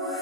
Welcome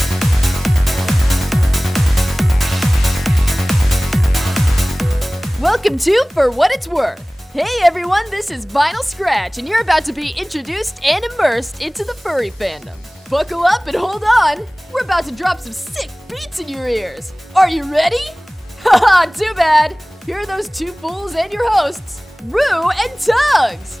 to For What It's Worth. Hey everyone, this is Vinyl Scratch, and you're about to be introduced and immersed into the furry fandom. Buckle up and hold on. We're about to drop some sick beats in your ears. Are you ready? Haha, too bad. Here are those two fools and your hosts, Rue and Tugs.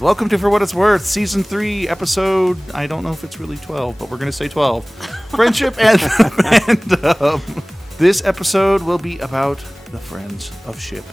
Welcome to For What It's Worth, Season 3, Episode, I don't know if it's really 12, but we're going to say 12. Friendship and Fandom. This episode will be about the Friends of Ship.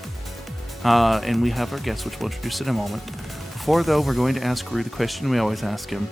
Uh, and we have our guest, which we'll introduce in a moment. Before, though, we're going to ask Rue the question we always ask him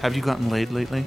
Have you gotten laid lately?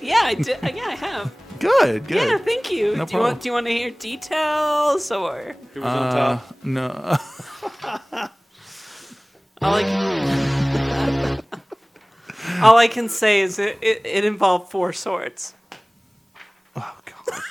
Yeah, I did. Yeah, I have. Good, good. Yeah, thank you. No do you problem. want Do you want to hear details or Who was on top? Uh, no. all I can, all I can say is it, it, it involved four swords. Oh, God.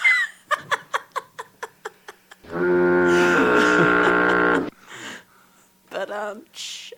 But um,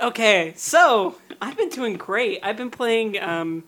okay. So I've been doing great. I've been playing um,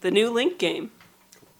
the new Link game.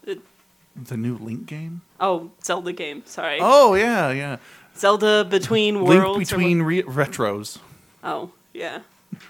The new Link game? Oh, Zelda game. Sorry, Oh, yeah, yeah. Zelda Between Worlds. or between re- retros. oh, yeah.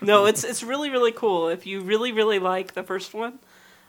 No, it's it's really really cool. If you really really like the first one,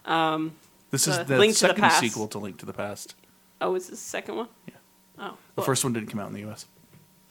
um, This is The the Link to the second Past. sequel to Link to the Past. oh, is this the second one? Yeah. Oh, The well- first one didn't come out in the U.S.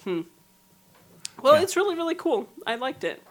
Hmm. Well, Yeah. it's really really cool. I liked it.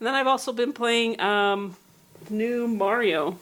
And then I've also been playing um, new Mario.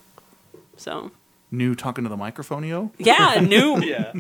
So New talking to the microphone, yo. yeah, new Yeah.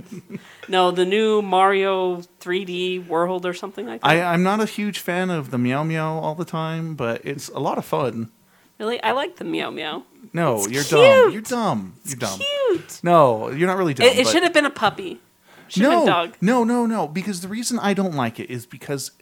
no the new Mario 3D World or something like that. I, I'm not a huge fan of the meow meow all the time, but it's a lot of fun. really, I like the Meow Meow. No, It's you're cute. dumb. You're dumb. You're dumb. Cute. No, you're not really dumb. It, it but- should have been a puppy. Should have no, been dog. no, no, no. Because the reason I don't like it is because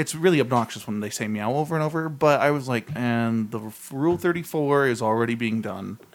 it's really obnoxious when they say meow over and over. But I was like, and the rule thirty four is already being done.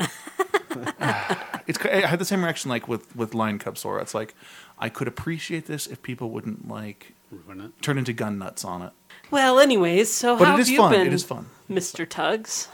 it's I had the same reaction like with with Lion Cub Sora. It's like I could appreciate this if people wouldn't like Ruin it. turn into gun nuts on it. Well, anyways, so But how it is have you fun. been, It is fun. Mr. Tugs?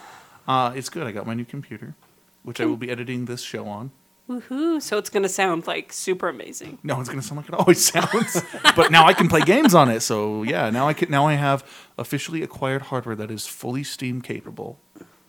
Uh, it's good. I got my new computer, which I will be editing this show on. Woohoo! So it's gonna sound like super amazing. No, it's gonna sound like it always sounds. but now I can play games on it. So yeah, now I can. Now I have officially acquired hardware that is fully Steam capable.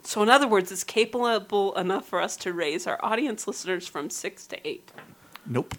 So in other words, it's capable enough for us to raise our audience listeners from six to eight. Nope.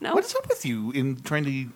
No, What is up with you in trying to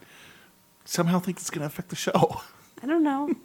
somehow think it's gonna affect the show? I don't know.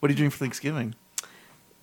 What are you doing for Thanksgiving?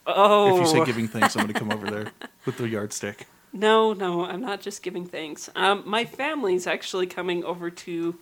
Oh, If you say giving thanks, I'm gonna come over there with the yardstick. No, no, I'm not just giving thanks. Um, my family's actually coming over to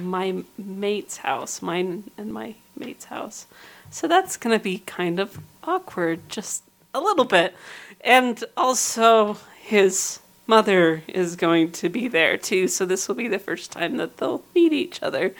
my mate's house, mine and my mate's house. So that's going to be kind of awkward, just a little bit. And also, his mother is going to be there too, so this will be the first time that they'll meet each other.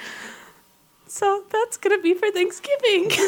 So that's going to be for Thanksgiving.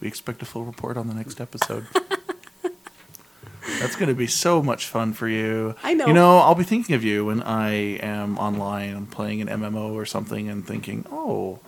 We expect a full report on the next episode. That's going to be so much fun for you. I know. You know, I'll be thinking of you when I am online and playing an MMO or something and thinking, oh,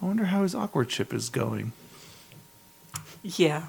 I wonder how his awkward ship is going. yeah.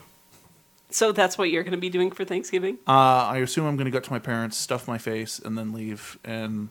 So that's what you're going to be doing for Thanksgiving? Uh, I assume I'm going to go to my parents, stuff my face, and then leave and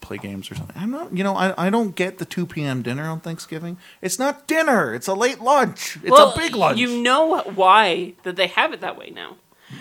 play games or something. I'm not, you know, I, I don't get the 2 p.m. dinner on Thanksgiving. It's not dinner. It's a late lunch. It's well, a big lunch. You know why that they have it that way now?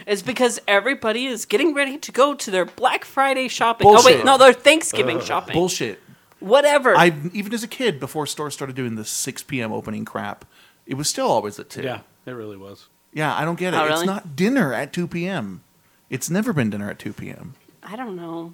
It's because everybody is getting ready to go to their Black Friday shopping. Oh wait, no, their Thanksgiving shopping. Bullshit. Whatever. I even as a kid, before stores started doing the 6 p.m. opening crap, it was still always at 2. Yeah, it really was. Yeah, I don't get it. Oh, It's not dinner at 2 p.m. It's never been dinner at 2 p.m. I don't know.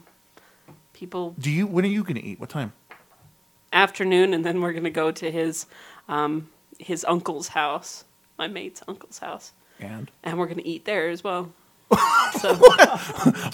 People Do you? When are you going to eat? What time? afternoon, and then we're gonna go to his um, his uncle's house, my mate's uncle's house, And and we're gonna eat there as well. so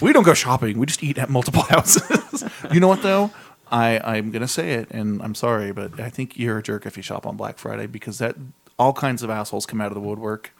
we don't go shopping. We just eat at multiple houses. you know what though? I I'm gonna say it, and I'm sorry, but I think you're a jerk if you shop on Black Friday because that all kinds of assholes come out of the woodwork.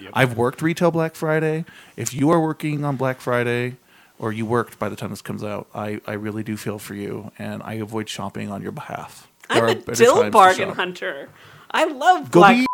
Yep. I've worked retail Black Friday. If you are working on Black Friday, or you worked by the time this comes out, I, I really do feel for you, and I avoid shopping on your behalf. There I'm a dill bargain hunter. I love Go Black. be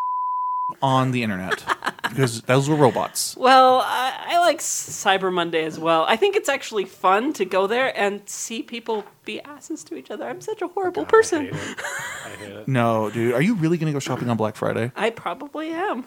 on the internet. because those were robots. Well, I, I like Cyber Monday as well. I think it's actually fun to go there and see people be asses to each other. I'm such a horrible person. I hate it. I hate it. No, dude, are you really gonna go shopping on Black Friday? I probably am.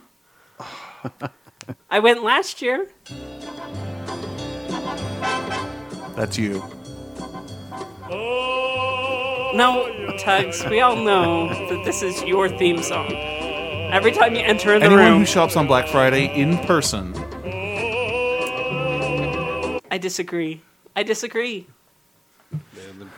I went last year. That's you. No, Tugs, we all know that this is your theme song. Every time you enter in the Anyone room, who shops on Black Friday in person, I disagree. I disagree.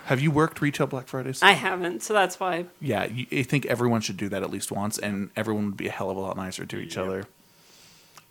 have you worked retail Black Fridays? I haven't, so that's why. yeah, you, I think everyone should do that at least once, and everyone would be a hell of a lot nicer to each other.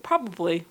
Probably.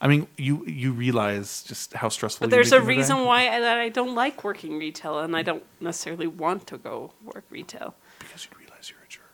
I mean, you you realize just how stressful. But you there's make a it day? reason why I, that I don't like working retail, and I don't necessarily want to go work retail. because you realize you're a jerk.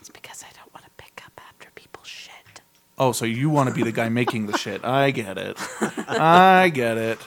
It's because I don't want to pick up after people's shit. Oh, so you want to be the guy making the shit? I get it. I get it.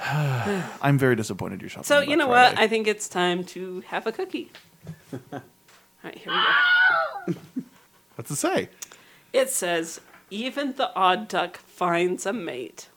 I'm very disappointed you're shopping. So you Black know what? I think it's time to have a cookie. All right, here we go. What's it say? It says, "Even the odd duck finds a mate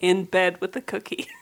in bed with a cookie."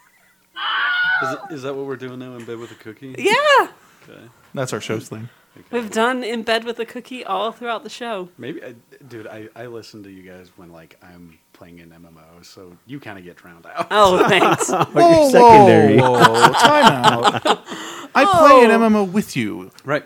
Is, it, is that what we're doing now in bed with a cookie? yeah, Okay. That's our show's thing. we've done in bed with a cookie all throughout the show. Maybe, I, dude. I, I listen to you guys when like I'm playing an MMO, so you kind of get drowned out. Oh, thanks. Whoa, secondary. Whoa, whoa, time out. I play an oh. MMO with you, Right?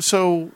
so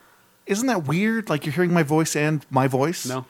isn't that weird? Like you're hearing my voice and my voice. No,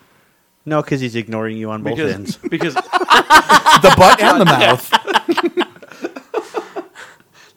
No, because he's ignoring you on both because ends. because the butt and the mouth.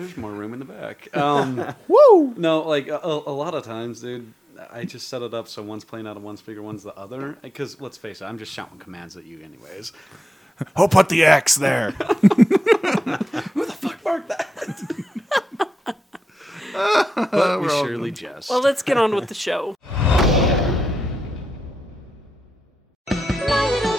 There's more room in the back. Um, Woo! no, like a, a lot of times, dude. I just set it up so one's playing out of one speaker, one's the other. Because let's face it, I'm just shouting commands at you, anyways. Oh, put the X there. Who the fuck, marked that. but we surely jest. well, let's get on with the show.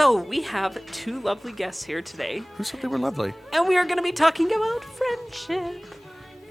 So we have two lovely guests here today, Who said they were lovely? and we are going to be talking about friendship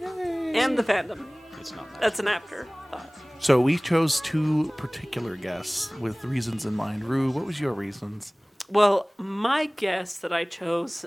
and the fandom. it's not that. That's an afterthought. So we chose two particular guests with reasons in mind. Rue, what was your reasons? Well, my guest that I chose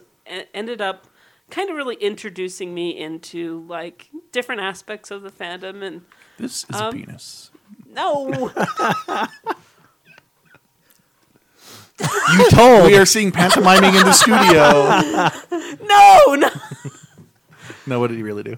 ended up kind of really introducing me into like different aspects of the fandom and This is Um, a penis. no You told. We are seeing pantomiming in the studio. no no No, what did he really do?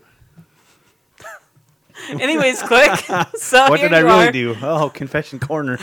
anyways quick so what here did I you really are. do? Oh, confession corner.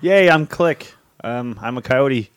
Yay, I'm Click. Um, I'm a coyote.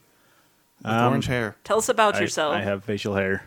With Um, orange hair. tell us about I, yourself I have facial hair.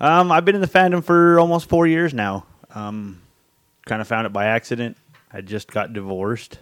Um, I've been in the fandom for almost four years now. Um, kind of found it by accident. I just got divorced.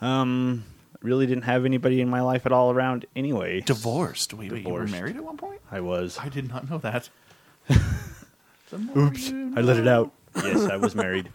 Um, really didn't have anybody in my life at all around anyway. Divorced. Wait, wait, you were Divorced. married at one point? I was. I did not know that. The more Oops, you I let it know. out. Yes, I was married.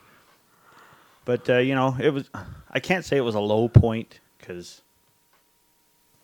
But uh, you know, it was. I can't say it was a low point because,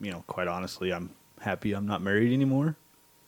you know, quite honestly, I'm happy I'm not married anymore.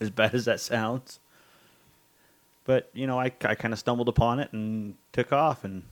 As bad as that sounds. But you know, I I kind of stumbled upon it and took off, and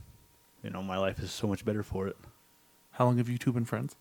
you know, my life is so much better for it. How long have you two been friends?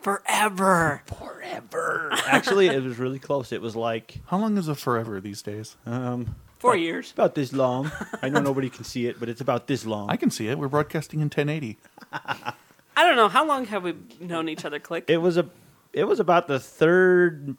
forever Forever. Actually, it was really close. It was like How long is a forever these days? um, four years about this long. I know nobody can see it, but it's about this long. I can see it. We're broadcasting in 1080. i don't know how long have we known each other click it was a it was about the third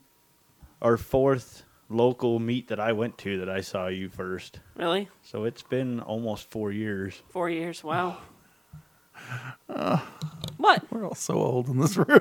or fourth local meet that I went to that I saw you first. really So it's been almost four years. four years wow what We're all so old in this room.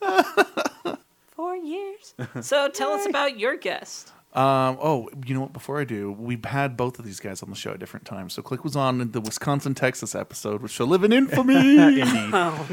four years so tell us about your guest Um, oh, you know what? Before I do, we've had both of these guys on the show at different times. So Click was on in the Wisconsin Texas episode, which shall live in infamy. Indeed. oh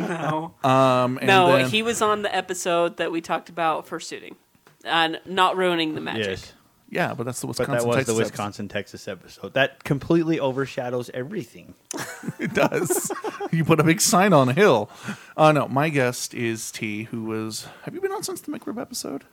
no um, and no, then- he was on the episode that we talked about fursuiting and not ruining the magic. yes. Yeah, but that's the But Wisconsin. that was Texas the episode. Wisconsin Texas episode. That completely overshadows everything. It does. you put a big sign on a hill. Uh, no, my guest is T, who was. Have you been on since the McRib episode?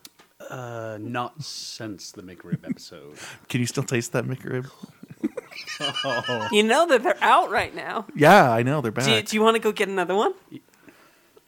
Uh, not since the McRib episode. Can you still taste that McRib? You know that they're out right now. Yeah, I know they're back. Do you, do you want to go get another one?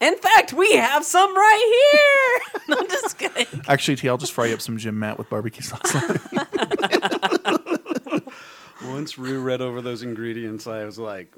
In fact, we have some right here. no, I'm just kidding. Actually, T, I'll just fry up some Jim Matt with barbecue sauce. Once Rue read over those ingredients, I was like,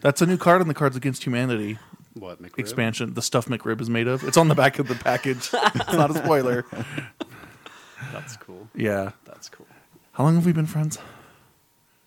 That's a new card in the Cards Against Humanity "What McRib?" expansion. The stuff McRib is made of. It's on the back of the package. it's not a spoiler. That's cool. Yeah. That's cool. How long have we been friends?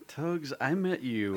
Tugs, I met you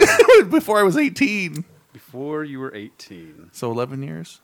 Before I was 18. before you were 18. So 11 years?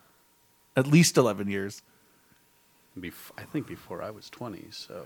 At least 11 years. Bef- I think before I was 20. So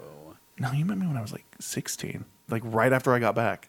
No, you met me when I was like 16. Like right after I got back.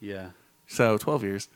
yeah. So 12 years.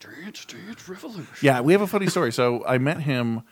Dance, dance, revolution. Yeah, we have a funny story. So I met him.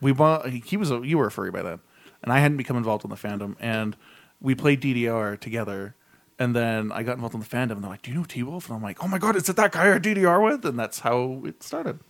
We bought. He was. A, you were a furry by then, and I hadn't become involved in the fandom. And we played DDR together. And then I got involved in the fandom. And they're like, "Do you know T Wolf?" And I'm like, "Oh my god, is it that guy I DDR with?" And that's how it started.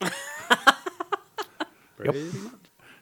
Pretty much.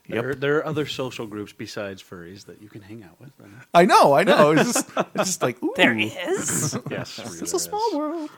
Yep. There, there are other social groups besides furries that you can hang out with. I know. I know. It's just. It's just like ooh, There he is. yes, Rue, It's there a small is. world.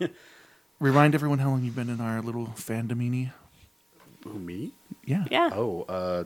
Remind everyone how long you've been in our little fandomini. Who, me? Yeah. Yeah. Oh, uh,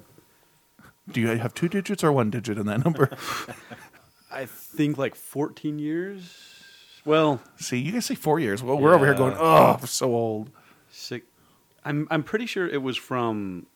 Do you have two digits or one digit in that number? I think like 14 years. Well, See, you guys say four years. Well, we're over here going, oh, we're so old. six. I'm I'm pretty sure it was from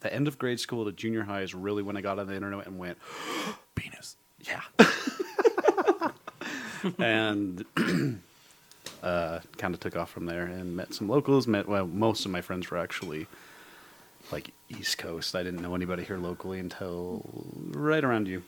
the end of grade school to junior high is really when I got on the internet and went, Penis. yeah. and uh, kind of took off from there and met some locals. Met well, most of my friends were actually like East Coast. I didn't know anybody here locally until right around you.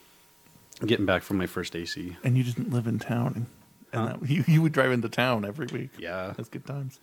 Getting back from my first AC. And you didn't live in town. And Huh? that, you, you would drive into town every week. Yeah. That's good times.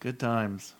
Good times.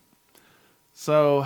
So,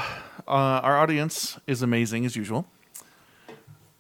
uh, our audience is amazing as usual.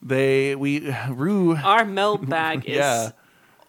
They, we, Rue, Our meld bag is Yeah.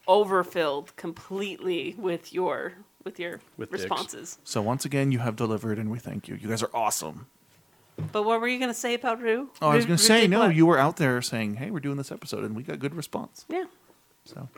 overfilled completely with your with your With dicks. responses. so once again, you have delivered and we thank you. You guys are awesome. But what were you going to say about Rue? Oh, I was Rue- going to Rue say, did no, what? you were out there saying, hey, we're doing this episode, and we got good response. Yeah. So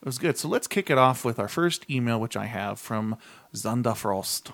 it was good. So let's kick it off with our first email, which I have from Xanda Frost.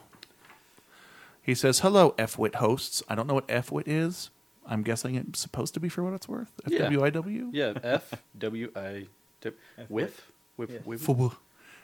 He says, Hello, F-Wit hosts. I don't know what F-Wit is. I'm guessing it's supposed to be for what it's worth. F-W-I-W? Yeah, F W I W with with with.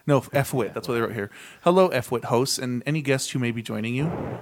No, F-Wit. That's what they wrote here. Hello, F-Wit hosts, and any guests who may be joining you.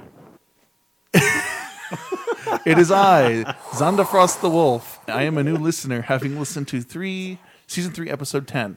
it is I, Zonda Frost the Wolf. I am a new listener, having listened to three season three, episode ten.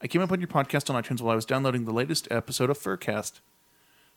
I came up on your podcast on iTunes while I was downloading the latest episode of Furcast.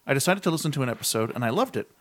I decided to listen to an episode, and I loved it.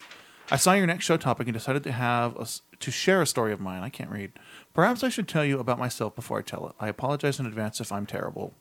I saw your next show topic and decided to have a to share a story of mine. I can't read. Perhaps I should tell you about myself before I tell it. I apologize in advance if I'm terrible.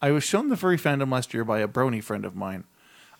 I was shown the furry fandom last year by a brony friend of mine.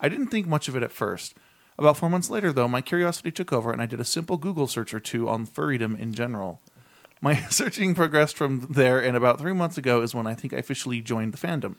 I didn't think much of it at first. About four months later, though, my curiosity took over and I did a simple Google search or two on furrydom in general. My searching progressed from there, and about three months ago is when I think I officially joined the fandom.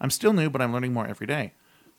I'm still new, but I'm learning more every day.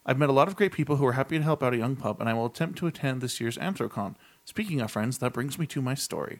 I've met a lot of great people who are happy to help out a young pup, and I will attempt to attend this year's Anthrocon. Speaking of friends, that brings me to my story.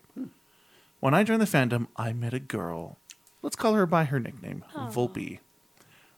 When I joined the fandom, I met a girl. Let's call her by her nickname, Volpe.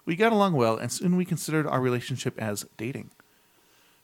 We got along well, and soon we considered our relationship as dating.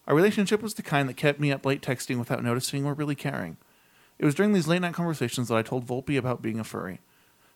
Our relationship was the kind that kept me up late texting without noticing or really caring. It was during these late night conversations that I told Volpe about being a furry.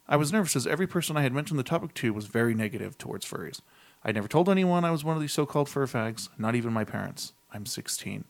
I was nervous as every person I had mentioned the topic to was very negative towards furries. I never told anyone I was one of these so called fur fags, not even my parents. I'm 16.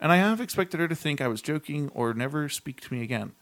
And I half expected her to think I was joking or never speak to me again.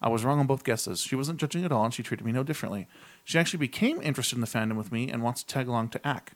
I was wrong on both guesses. She wasn't judging at all, and she treated me no differently. She actually became interested in the fandom with me and wants to tag along to ACK.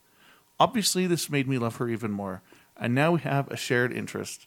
Obviously, this made me love her even more, and now we have a shared interest.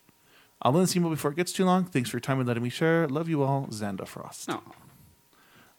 I'll end this email before it gets too long. Thanks for your time and letting me share. Love you all, Xanda Frost. No.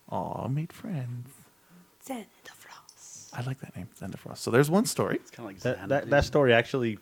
Aw, made friends. Frost. I like that name, Xanda Frost. So there's one story. It's kind of like That, Xanadu. that, that story actually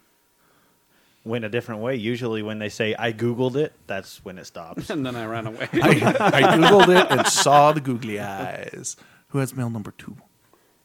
went a different way. Usually, when they say I Googled it, that's when it stops. And then I ran away. I, I googled it and saw the googly eyes. who has mail number two.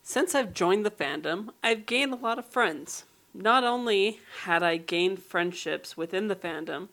Since I've joined the fandom, I've gained a lot of friends. Not only had I gained friendships within the fandom,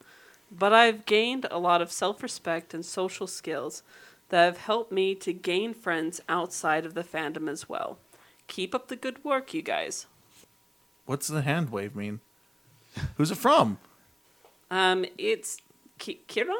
but I've gained a lot of self respect and social skills that have helped me to gain friends outside of the fandom as well. Keep up the good work, you guys. What's the hand wave mean? Who's it from? Um, it's Ki- Kiron?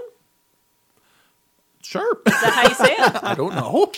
Sure. Is that how you say it? I don't know.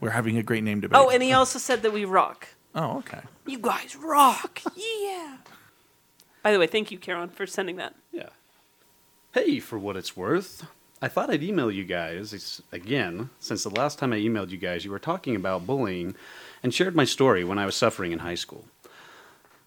We're having a great name debate. oh, and he also said that we rock. oh, okay. You guys rock! Yeah! By the way, thank you, Karen, for sending that. Yeah. Hey, for what it's worth, I thought I'd email you guys it's- again, since the last time I emailed you guys, you were talking about bullying and shared my story when I was suffering in high school.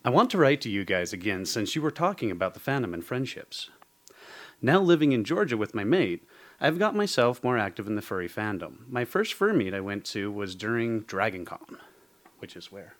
I want to write to you guys again since you were talking about the fandom and friendships. Now living in Georgia with my mate, I've got myself more active in the furry fandom. My first fur meet I went to was during DragonCon, which is where?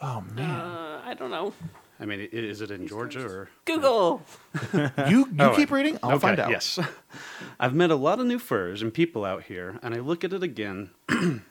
Oh man, Uh, I don't know. I mean, i- is it in Georgia or? Google! you you Oh, keep reading. I'll Okay, find out. Yes. I've met a lot of new furs and people out here, and I look at it again.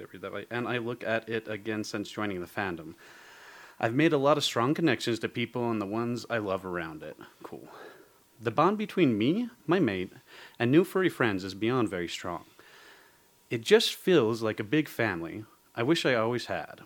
I read that? And I look at it again since joining the fandom. I've made a lot of strong connections to people and the ones I love around it. Cool. The bond between me, my mate, and new furry friends is beyond very strong. It just feels like a big family I wish I always had.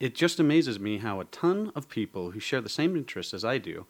It just amazes me how a ton of people who share the same interests as I do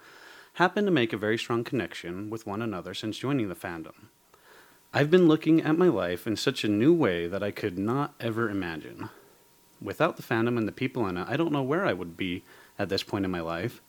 happen to make a very strong connection with one another since joining the fandom. I've been looking at my life in such a new way that I could not ever imagine. Without the fandom and the people in it, I don't know where I would be at this point in my life.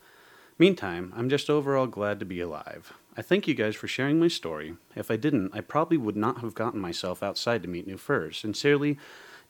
Meantime, I'm just overall glad to be alive. I thank you guys for sharing my story. If I didn't, I probably would not have gotten myself outside to meet new furs. Sincerely,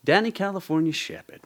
Danny California Shepherd.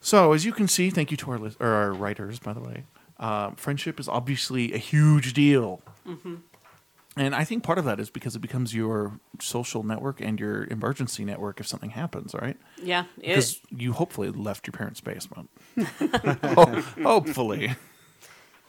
So as you can see, thank you to our lis- or our writers, by the way. Uh, friendship is obviously a huge deal, and I think part of that is because it becomes your social network and your emergency network if something happens, right? Yeah, it, Because you hopefully left your parents' basement. Ho- hopefully.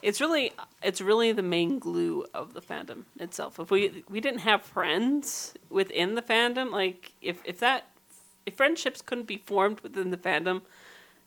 it's really it's really the main glue of the fandom itself. If we we didn't have friends within the fandom, like if if that if friendships couldn't be formed within the fandom,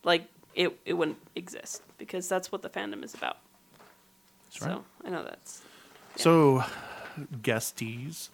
like it it wouldn't exist because that's what the fandom is about. That's right. So I know that's So, guesties,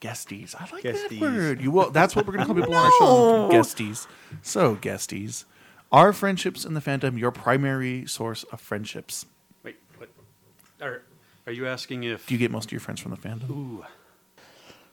guesties. I like that Guesties. word. You will. That's what we're going to call people on our show. Guesties. So, guesties. Are friendships in the fandom your primary source of friendships? Wait, what? Are, are you asking if. Do you get most of your friends from the fandom? Ooh.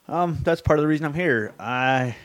Um, that's part of the reason I'm here. I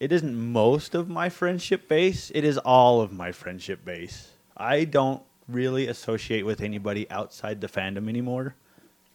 it isn't most of my friendship base. It is all of my friendship base. I don't really associate with anybody outside the fandom anymore.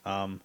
Um,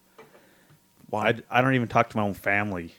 Why? I, I don't even talk to my own family,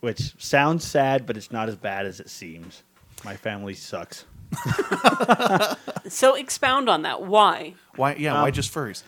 which sounds sad, but it's not as bad as it seems. My family sucks. so expound on that. Why? Why? Yeah. why Um, just furries?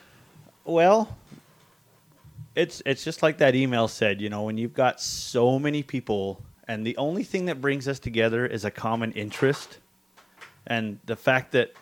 Well, it's it's just like that email said, you know, when you've got so many people and the only thing that brings us together is a common interest and the fact that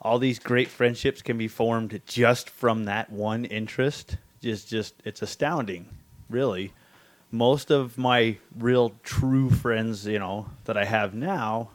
all these great friendships can be formed just from that one interest is just it's astounding, really. Most of my real true friends, you know, that I have now,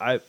I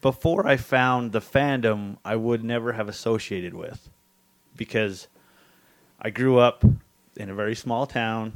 before I found the fandom, I would never have associated with because I grew up in a very small town,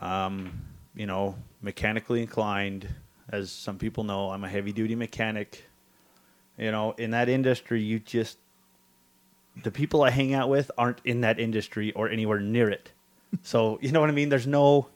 um, you know, mechanically inclined. As some people know, I'm a heavy duty mechanic. You know, in that industry, you just, the people I hang out with aren't in that industry or anywhere near it. so, you know what I mean? There's no,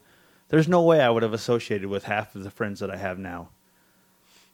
there's no way I would have associated with half of the friends that I have now.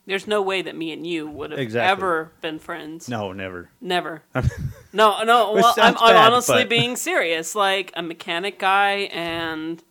There's no way that me and you would have Exactly. ever been friends. No, never. Never. no, no. Well, I'm, I'm bad, honestly but- being serious. Like a mechanic guy, and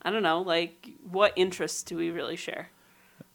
I don't know. Like, what interests do we really share?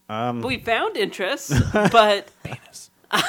Um, We found interests, but Penis.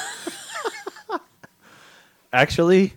Actually,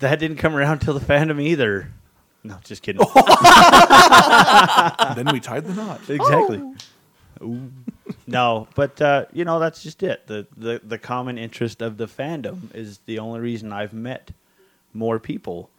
that didn't come around till the fandom either. No, just kidding. then we tied the knot. exactly. Ooh. No, but uh, you know that's just it. The, the the common interest of the fandom is the only reason I've met more people.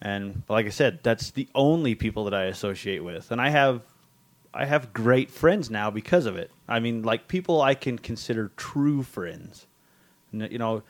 And like I said, that's the only people that I associate with. And I have I have great friends now because of it. I mean, like people I can consider true friends. You know,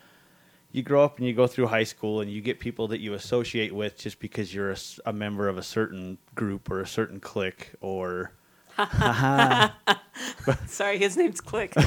you grow up and you go through high school and you get people that you associate with just because you're a member of a certain group or a certain clique or Sorry, his name's Click.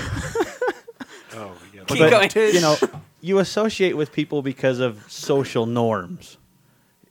Oh, yeah. Keep but, going. you know, you associate with people because of social norms,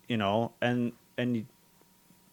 you know, and and you,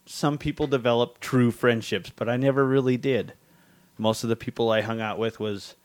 some people develop true friendships, but I never really did. Most of the people I hung out with was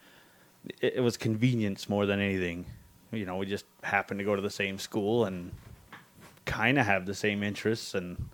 it, it was convenience more than anything. You know, we just happened to go to the same school and kind of have the same interests, and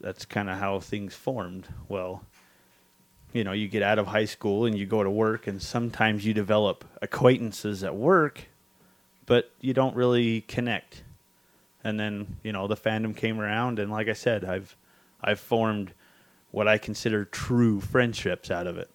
that's kind of how things formed. Well, you know, you get out of high school and you go to work, and sometimes you develop acquaintances at work, but you don't really connect. And then, you know, the fandom came around, and like I said, I've I've formed what I consider true friendships out of it.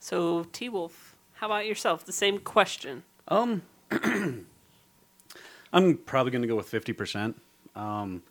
So, T Wolf, how about yourself? The same question. Um, I'm probably going to go with 50%. Um,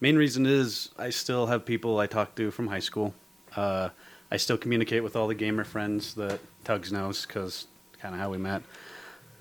main reason is I still have people I talk to from high school. Uh, I still communicate with all the gamer friends that Tugs knows because kind of how we met.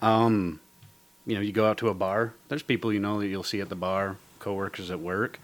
Um, you know, you go out to a bar. There's people you know that you'll see at the bar, coworkers at work.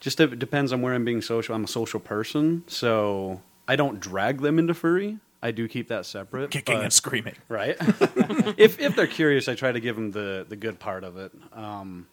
Just it depends on where I'm being social. I'm a social person, so I don't drag them into furry. I do keep that separate. Kicking but- and screaming. right? if if they're curious, I try to give them the the good part of it. Um,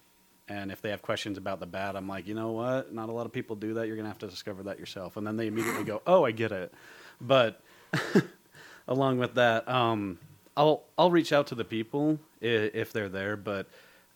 and if they have questions about the bad, I'm like, you know what? Not a lot of people do that. You're gonna have to discover that yourself. And then they immediately go, oh, I get it. But along with that, um, I'll I'll reach out to the people i- if they're there. But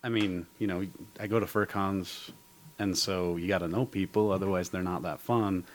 I mean, you know, I go to FurCons, and so you got to know people. Otherwise, they're not that fun.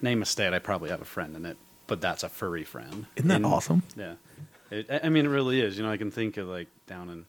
Name a state, I probably have a friend in it, but that's a furry friend. Isn't that In- awesome? Yeah, it, I I mean, it really is. You know, I can think of like down in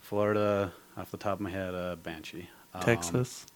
Florida, off the top of my head, uh, Banshee, Um, Texas.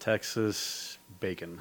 Texas, Bacon.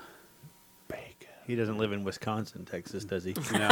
Bacon. He doesn't live in Wisconsin, Texas, does he? No,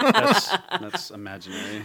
that's that's imaginary.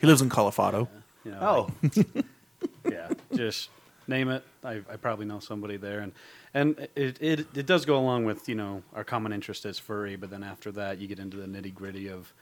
He lives in Colorado. You know, Oh, like- yeah, just name it. I, I probably know somebody there, and and it, it it does go along with you know our common interest is furry, but then after that you get into the nitty gritty of,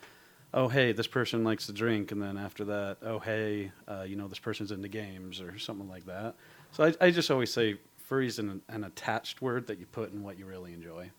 oh hey, this person likes to drink, and then after that, oh hey, uh, you know this person's into games or something like that. So I, I just always say furry's an, an attached word that you put in what you really enjoy.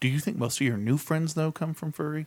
Do you think most of your new friends though come from furry?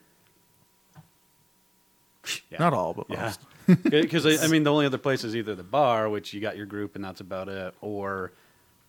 Yeah. Not all, but Yeah, most. because I, I mean the only other place is either the bar, which you got your group and that's about it, or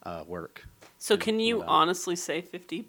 uh, work. So, can you Without- honestly say 50%,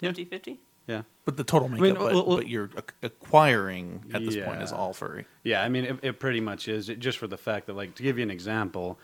Yeah. 50 50? Yeah. But the total makeup, mean, but, well, well- but you're ac- acquiring at this point is Yeah. all furry. Yeah, I mean, it, it pretty much is. It, just for the fact that, like, to give you an example,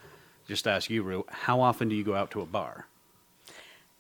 just ask you, Rue, how often do you go out to a bar?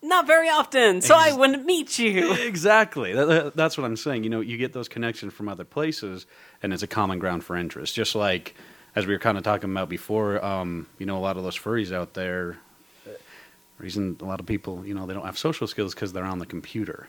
Not very often, so I wouldn't meet you. exactly. That, that- that's what I'm saying. You know, you get those connections from other places, and it's a common ground for interest. Just like, as we were kind of talking about before, um, you know, a lot of those furries out there, uh, reason a lot of people, you know, they don't have social skills because they're on the computer.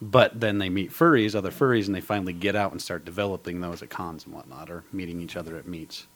But then they meet furries, other furries, and they finally get out and start developing those at cons and whatnot, or meeting each other at meets.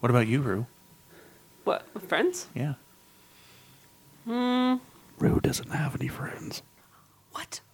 What about you, Rue? What, friends? Yeah. Hmm. Rue doesn't have any friends. What?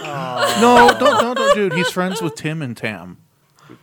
No, don't, don't, don't, dude. He's friends with Tim and Tam.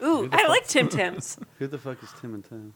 Ooh, I like Tim Tams. Who the fuck is Tim and Tam?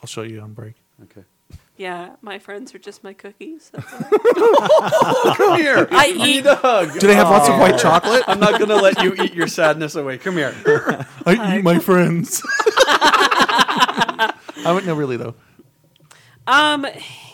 I'll show you on break. Okay. Yeah, my friends are just my cookies. That's all. Come here. I eat. The hug. Do they have lots of white chocolate? I'm not gonna let you eat your sadness away. Come here. I eat my friends. I wouldn't know really though. Um,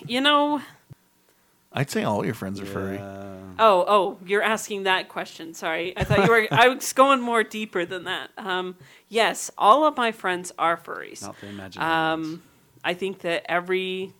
you know. I'd say all your friends are furry. Oh, oh, you're asking that question. Sorry, I thought you were. I was going more deeper than that. Um, yes, all of my friends are furries. Not the imaginary. Um, I think that every,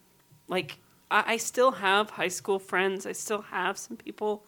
like, I, I still have high school friends. I still have some people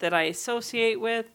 that I associate with,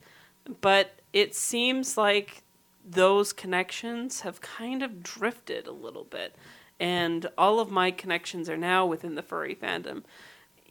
but it seems like those connections have kind of drifted a little bit. And all of my connections are now within the furry fandom.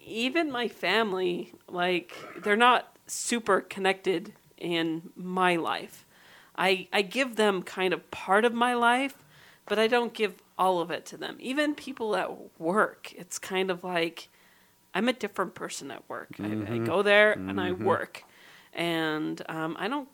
Even my family, like, they're not super connected in my life. I, I give them kind of part of my life, but I don't give all of it to them. Even people at work, it's kind of like I'm a different person at work. I, I go there and I work, and um, I don't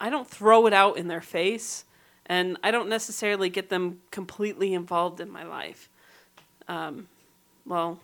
I don't throw it out in their face, and I don't necessarily get them completely involved in my life. Um, well,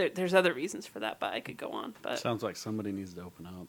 there, there's other reasons for that, but I could go on. But Sounds like somebody needs to open up.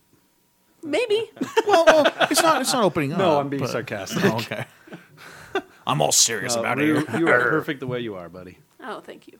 maybe well, well, it's not. It's not opening up. No, I'm being but- sarcastic. Oh, okay. I'm all serious Uh, about you, it. you are perfect the way you are, buddy. Oh, thank you.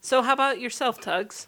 So, how about yourself, Tugs?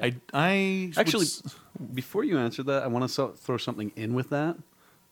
I, I Actually, would s- before you answer that, I want to so- throw something in with that,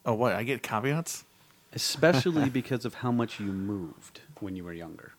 oh, what? I get caveats. especially because of how much you moved when you were younger.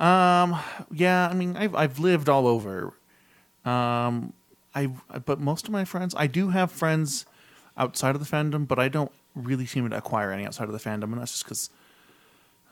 Um, yeah, I mean, I've I've lived all over. Um, I but most of my friends, I do have friends outside of the fandom, but I don't really seem to acquire any outside of the fandom, and that's just because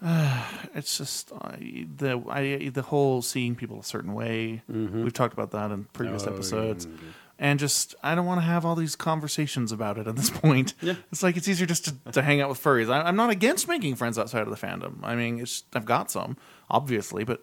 uh, it's just I, the I the whole seeing people a certain way. We've talked about that in previous Oh, episodes. yeah, yeah. And just, I don't want to have all these conversations about it at this point. Yeah. It's like it's easier just to, to hang out with furries. I, I'm not against making friends outside of the fandom. I mean, it's I've got some, obviously, but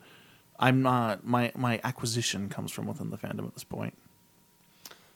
I'm not. My my acquisition comes from within the fandom at this point.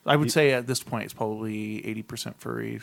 I would You- say at this point it's probably eighty percent furry,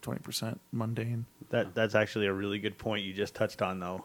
twenty percent mundane. That that's actually a really good point you just touched on though.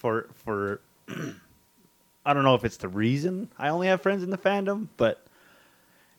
For for I don't know if it's the reason I only have friends in the fandom, but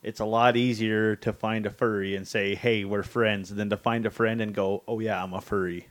it's a lot easier to find a furry and say, "Hey, we're friends," than to find a friend and go, "Oh yeah, I'm a furry."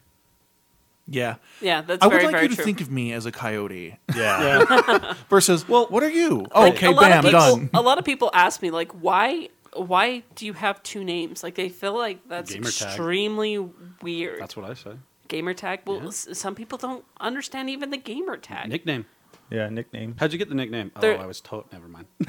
Yeah, Yeah, that's I would very, like very you to true. think of me as a coyote Yeah. versus. Well, what are you? Oh, Like, okay, a lot bam, of people, done. A lot of people ask me like, why why do you have two names? Like they feel like that's Gamer tag. extremely weird. That's what I say. gamer tag. Well, Yeah. s- some people don't understand even the gamer tag. Nickname. Yeah, nickname. How'd you get the nickname? There- Oh, I was tote. Never mind.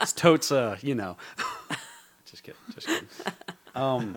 it's totes. Uh, you know. just kidding. Just kidding. Um,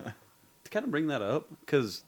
to kind of bring that up, because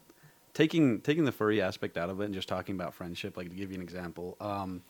taking taking the furry aspect out of it and just talking about friendship, like to give you an example, um,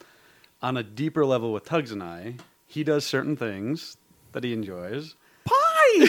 on a deeper level with Tugs and I, he does certain things that he enjoys. Pie.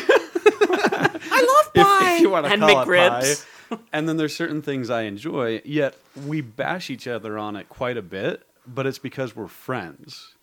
I love if, if you want to And call McRibs. it pie. and then there's certain things I enjoy, yet we bash each other on it quite a bit, but it's because we're friends.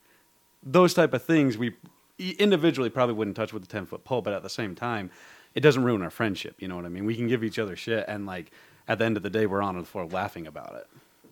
Those type of things we e- individually probably wouldn't touch with a 10 foot pole, but at the same time, it doesn't ruin our friendship. You know what I mean? We can give each other shit, and like at the end of the day, we're on the floor laughing about it.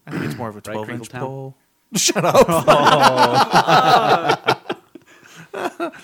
I think it's more of a Right, 12 inch Crinkletown? pole. Shut up.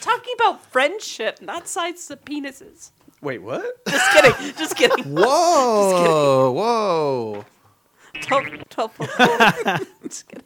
Talking about friendship, not sides of penises. Wait, what? Just kidding. Just kidding. Whoa, whoa. 12, 12 foot pole. Just kidding.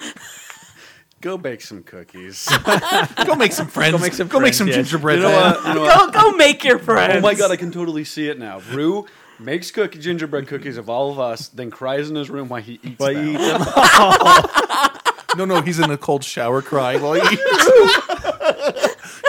Go bake some cookies. Go make some friends. Go make some Go make friends, some yes. gingerbread. you know what? You know? Go, go make your friends. Oh my god, I can totally see it now. Rue makes cookie gingerbread cookies of all of us, then cries in his room while he eats But them. you eat them. No, no, he's in a cold shower crying while he eats.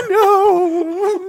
no.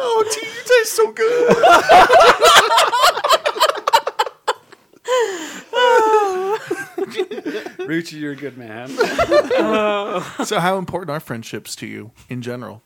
Oh, tea, you taste so good. Ruchi, you're a good man. So, how important are friendships to you in general?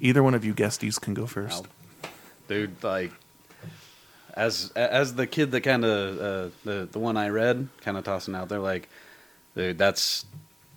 Either one of you guesties can go first. Dude, like as as the kid that kind of uh, the the one I read, kind of tossing out there, like, dude, that's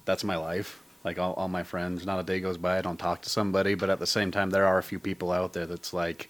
that's my life. Like all, all my friends, not a day goes by I don't talk to somebody. But at the same time, there are a few people out there that's like,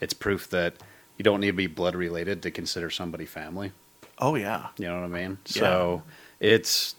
it's proof that you don't need to be blood related to consider somebody family. Oh yeah. You know what I mean? So it's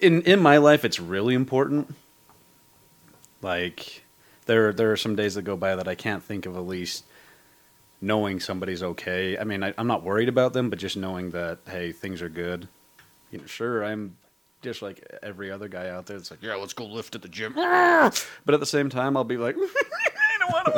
in in my life, it's really important. Like there there are some days that go by that I can't think of at least knowing somebody's okay. I mean, I, I'm not worried about them, but just knowing that hey, things are good. You know, sure, I'm just like every other guy out there. It's like, yeah, let's go lift at the gym. But at the same time, I'll be like, I don't want to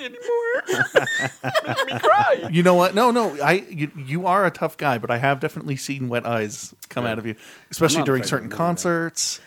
watch this movie anymore. Making me cry. You know what? No, no. I you, you are a tough guy, but I have definitely seen wet eyes come Yeah. out of you, especially during certain of moving, man. concerts.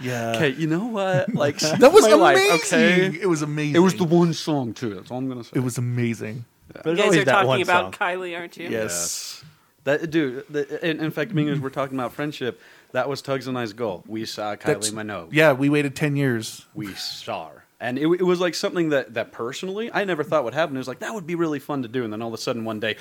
Yeah. Okay, you know what? Like That was my life, amazing. okay? It was amazing. It was the one song too. That's all I'm gonna say. It was amazing. But You guys are that talking about song. Kylie, aren't you? Yes. that dude. The, in, in fact, me as we're talking about friendship, that was Tugs and I's goal. We saw Kylie That's- Minogue. Yeah, we waited ten years. we saw her. And it, it was like something that, that personally I never thought would happen. It was like that would be really fun to do, and then all of a sudden one day,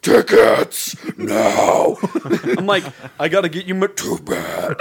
tickets now. I'm like, I got to get you my too bad.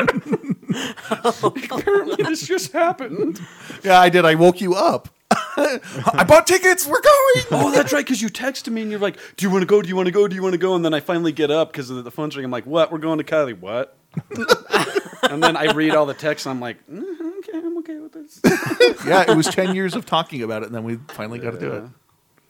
Apparently, this just happened. Yeah, I did. I woke you up. I bought tickets. We're going. Oh, that's right. Because you texted me and you're like, "Do you want to go? Do you want to go? Do you want to go?" And then I finally get up because of the phone's ringing. I'm like, "What? We're going to Kylie? What?" and then I read all the texts. And I'm like, mm, "Okay, I'm okay with this." yeah, it was 10 years of talking about it, and then we finally got to do it.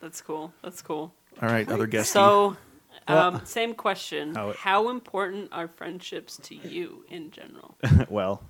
That's cool. That's cool. All right, other guests. So, um, same question. How How, important are friendships to you in general? well,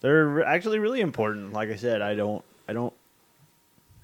they're actually really important. Like I said, I don't, I don't,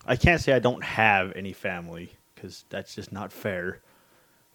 I can't say I don't have any family because that's just not fair.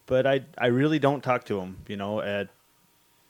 But I, I really don't talk to them. You know, at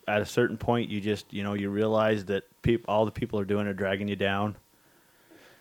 at a certain point, you just, you know, you realize that peop, all the people are doing are dragging you down.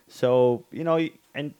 So you know, and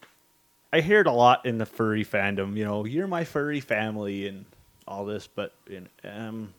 I hear it a lot in the furry fandom. You know, you're my furry family and all this, but in, um,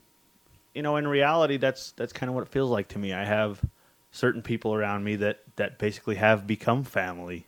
you know, in reality, that's that's kind of what it feels like to me. I have certain people around me that that basically have become family.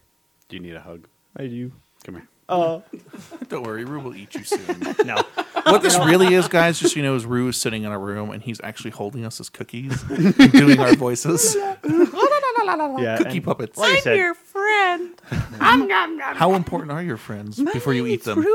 Do you need a hug? I do. Come here. Uh, Don't worry, Rue will eat you soon. no, what this really is, guys, just so you know, is Rue is sitting in a room and he's actually holding us as cookies and doing our voices. yeah, Cookie and puppets. Like I said, friend. I'm. How important are your friends before you eat them?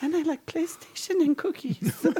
and I like PlayStation and cookies.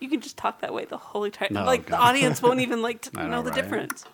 You can just talk that way the whole entire No, like the God. audience won't even like to I know, know, the right? difference.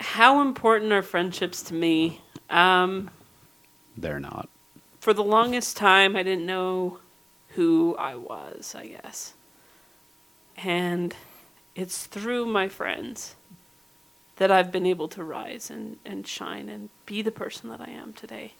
How important are friendships to me? Um, They're not. For the longest time, I didn't know who I was, I guess. And it's through my friends that I've been able to rise and, and shine and be the person that I am today.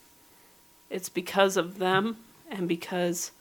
It's because of them and because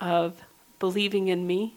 of believing in me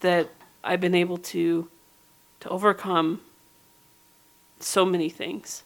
that I've been able to to overcome so many things.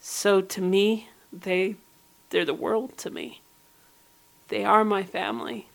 So to me, they they're the world to me. They are my family,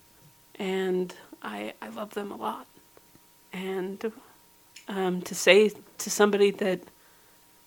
and I I love them a lot. And um, to say to somebody that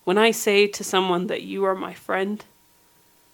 when I say to someone that you are my friend,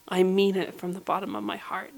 I mean it from the bottom of my heart.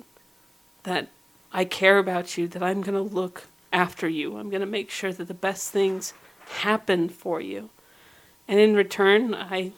That I care about you. That I'm gonna look after you. I'm gonna make sure that the best things happen for you. And in return, I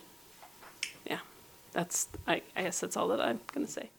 that's I, I guess that's all that I'm gonna say.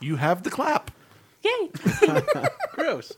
You have the clap. Yay! Gross.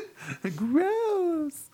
Gross.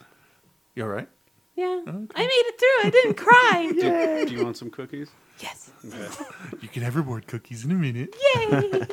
You all right? Yeah, I made it through. I didn't cry. do, do you want some cookies? yes. You can have reward cookies in a minute. Yay!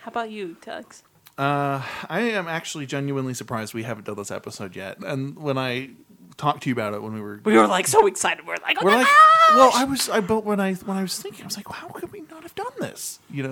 How about you, Tux? Uh, I am actually genuinely surprised we haven't done this episode yet. And when I talked to you about it when we were, We were like so excited. We're like, oh we're my like, gosh! well, I was, I but when I when I was thinking, I was like, how could we not have done this? You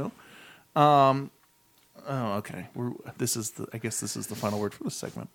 know. Um. Oh, okay. We're this is the. I guess this is the final word for this segment.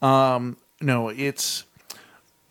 Um. No, it's.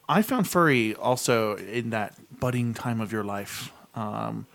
I found furry also in that budding time of your life. Um,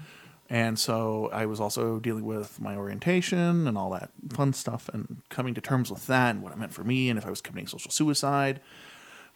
and so I was also dealing with my orientation and all that fun stuff and coming to terms with that and what it meant for me and if I was committing social suicide,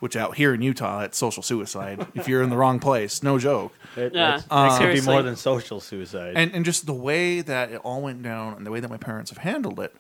which out here in Utah, it's social suicide. if you're in the wrong place, no joke. it, Yeah, that's- that could be more than social suicide. And, and just the way that it all went down and the way that my parents have handled it,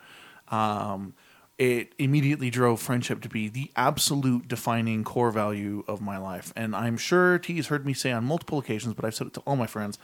um, it immediately drove friendship to be the absolute defining core value of my life. And I'm sure T has heard me say on multiple occasions, but I've said it to all my friends.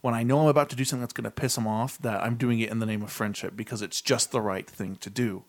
When I know I'm about to do something that's going to piss them off, that I'm doing it in the name of friendship because it's just the right thing to do.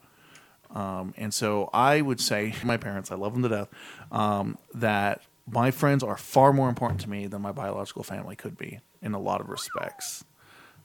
Um, and so I would say, my parents, I love them to death, um, that my friends are far more important to me than my biological family could be in a lot of respects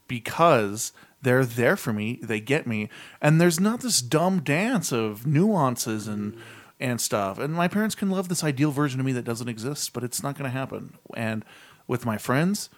because they're there for me, they get me, and there's not this dumb dance of nuances and and stuff. And my parents can love this ideal version of me that doesn't exist, but it's not going to happen. And with my friends,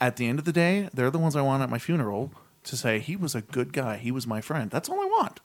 at the end of the day, they're the ones I want at my funeral to say he was a good guy, he was my friend. That's all I want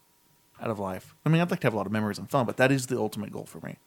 out of life. I mean, I'd like to have a lot of memories and fun, but that is the ultimate goal for me.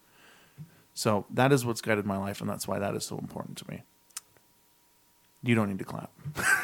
So that is what's guided my life, and that's why that is so important to me. You don't need to clap.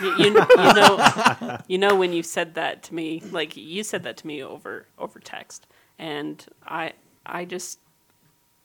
you, you, you know, you know when you said that to me, like you said that to me over over text, and I I just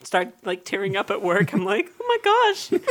start like tearing up at work. I'm like, oh my gosh,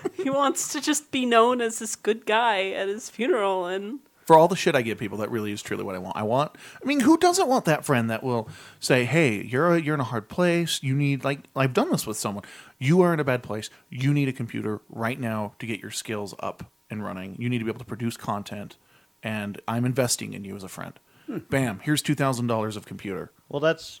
he wants to just be known as this good guy at his funeral, and For all the shit I give people, that really is truly what I want. I want. I mean, who doesn't want that friend that will say, "Hey, you're a, you're in a hard place. You need like I've done this with someone. You are in a bad place. You need a computer right now to get your skills up and running. You need to be able to produce content, and I'm investing in you as a friend. Hmm. Bam! Here's two thousand dollars of computer. Well, that's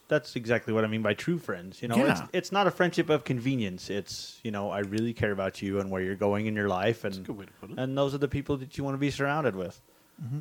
that's exactly what I mean by true friends. You know, it's Yeah. it's not a friendship of convenience. It's you know, I really care about you and where you're going in your life, and good way to put it. and those are the people that you want to be surrounded with. Mm-hmm.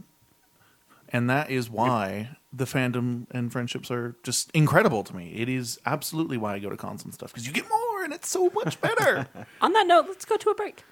and that is why the fandom and friendships are just incredible to me. It is absolutely why I go to cons and stuff because you get more, and it's so much better. on that note, let's go to a break.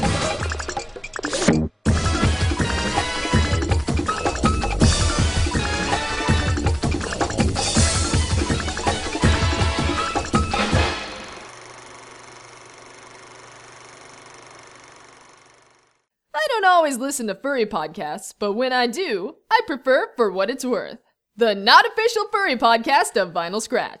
Listen to furry podcasts, but when I do, I prefer For What It's Worth, the not official furry podcast of Vinyl Scratch.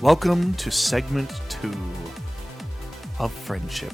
Welcome to segment two of friendship,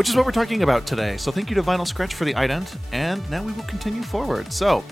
which is what we're talking about today. So, thank you to Vinyl Scratch for the ident, and now we will continue forward. So,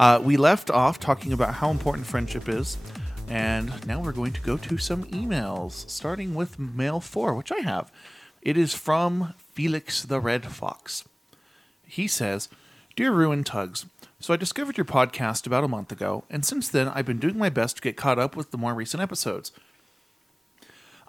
uh, we left off talking about how important friendship is, and now we're going to go to some emails, starting with mail four, which I have. It is from Felix the Red Fox. He says, Dear Rue and Tux, so I discovered your podcast about a month ago, and since then I've been doing my best to get caught up with the more recent episodes.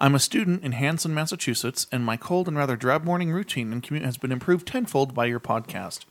I'm a student in Hanson, Massachusetts, and my cold and rather drab morning routine and commute has been improved tenfold by your podcast.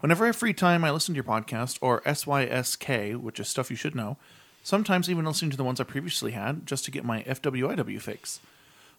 Whenever I have free time, I listen to your podcast, or SYSK, which is stuff you should know, sometimes even listening to the ones I previously had, just to get my FWIW fix.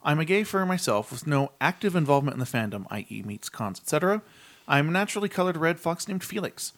I'm a gay furry myself with no active involvement in the fandom, i.e., meets, cons, etc. I'm a naturally colored red fox named Felix.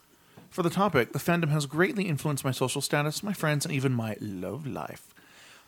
For the topic, the fandom has greatly influenced my social status, my friends, and even my love life.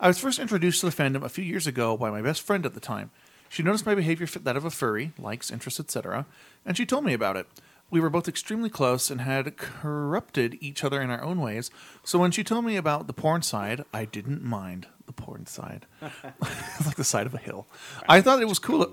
I was first introduced to the fandom a few years ago by my best friend at the time. She noticed my behavior fit that of a furry, likes, interests, etc., and she told me about it. We were both extremely close and had corrupted each other in our own ways, so when she told me about the porn side, I didn't mind the porn side. it's like the side of a hill. I thought it was cool. At.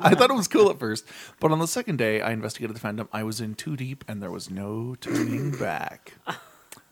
I thought it was cool at first, but on the second day I investigated the fandom, I was in too deep and there was no turning back.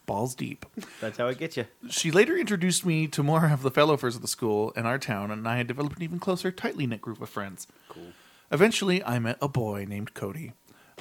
Balls deep. That's how it gets you. She later introduced me to more of the fellowers of the school in our town, and I had developed an even closer, tightly knit group of friends. Cool. Eventually, I met a boy named Cody.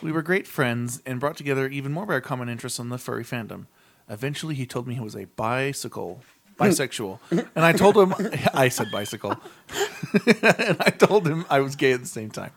We were great friends and brought together even more of our common interests in the furry fandom. Eventually, he told me he was a bicycle, bisexual, and I told him I said bicycle, and I told him I was gay at the same time.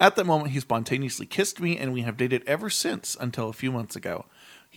At that moment, he spontaneously kissed me, and we have dated ever since until a few months ago.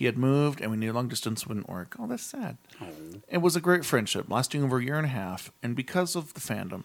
He had moved, and we knew long distance wouldn't work. Oh, that's sad. It was a great friendship, lasting over a year and a half, and because of the fandom.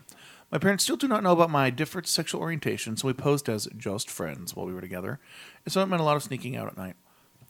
My parents still do not know about my different sexual orientation, so we posed as just friends while we were together. And so it meant a lot of sneaking out at night.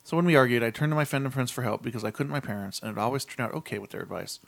So when we argued, I turned to my fandom friends for help because I couldn't my parents, and it always turned out okay with their advice.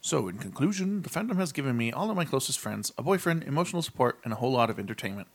So, in conclusion, the fandom has given me all of my closest friends, a boyfriend, emotional support, and a whole lot of entertainment.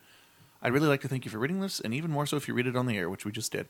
I'd really like to thank you for reading this, and even more so if you read it on the air, which we just did.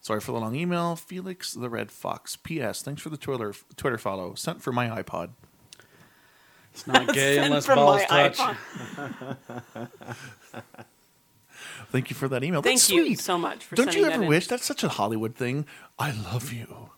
Sorry for the long email, Felix the Red Fox. P.S. Thanks for the Twitter Twitter follow. Sent for my iPod. It's not gay unless balls touch. Thank you for that email. Thank That's you sweet. so much for Don't sending you that ever in. wish? That's such a Hollywood thing. I love you.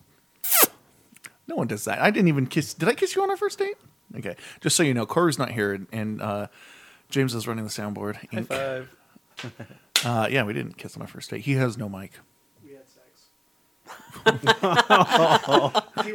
No one does that. I didn't even kiss. Did I kiss you on our first date? Okay. Just so you know, Corey's not here, and, and uh, James is running the soundboard. High five. Uh, yeah, we didn't kiss on our first date. He has no mic. We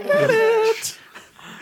had.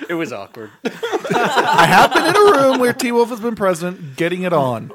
It was awkward. I have been in a room where T Wolf has been present, getting it on.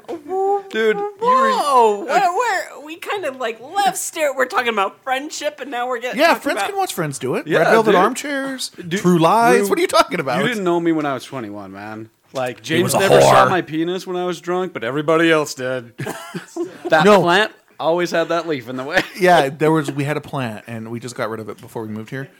Dude, you were, Whoa! What, where we kind of like left stare. We're talking about friendship, and now we're getting Yeah, talking friends about- can watch friends do it. Yeah, Red Velvet dude. Armchairs, Dude, True Lies. we- what are you talking about? you didn't know me when I was 21, man. Like James was a never saw my penis when I was drunk, but everybody else did. that No. plant always had that leaf in the way. yeah, there was. We had a plant, and we just got rid of it before we moved here.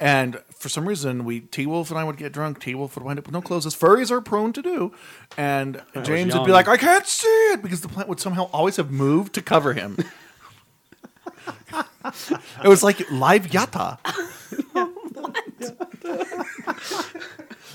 And for some reason, we T Wolf and I would get drunk. T Wolf would wind up with no clothes, as furries are prone to do. And James would be young. like, "I can't see it," because the plant would somehow always have moved to cover him. it was like live yatta.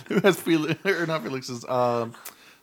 Who has Felix or not Felix's? Um,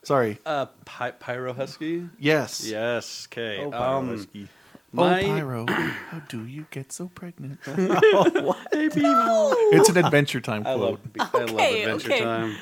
sorry. Uh, Py- Pyro Husky? Yes. Yes, okay. Oh, um, Husky. my, Oh, Pyro, how do you get so pregnant? Baby. It's an Adventure Time I quote. love, I love Adventure okay. Time.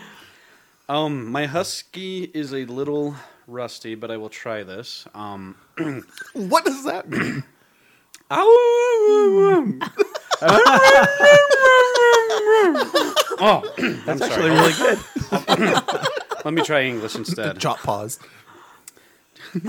Um, my husky is a little rusty, but I will try this. Um, What does that mean? oh, that's Actually, really good. Let me try English instead. Chop pause.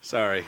Sorry,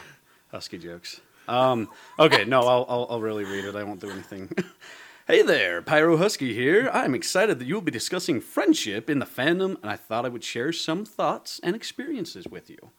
husky jokes. Um, okay, no, I'll, I'll, I'll really read it. I won't do anything. hey there, Pyro Husky here. I'm excited that you will be discussing friendship in the fandom, and I thought I would share some thoughts and experiences with you.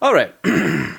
All right.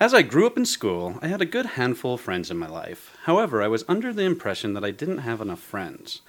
As I grew up in school, I had a good handful of friends in my life. However, I was under the impression that I didn't have enough friends.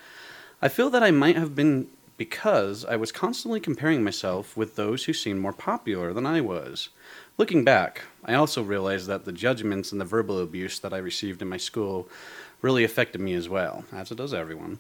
I feel that I might have been because I was constantly comparing myself with those who seemed more popular than I was. Looking back, I also realized that the judgments and the verbal abuse that I received in my school really affected me as well, as it does everyone.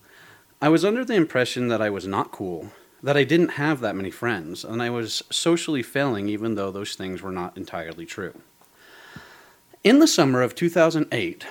I was under the impression that I was not cool, that I didn't have that many friends, and I was socially failing even though those things were not entirely true. In the summer of 2008,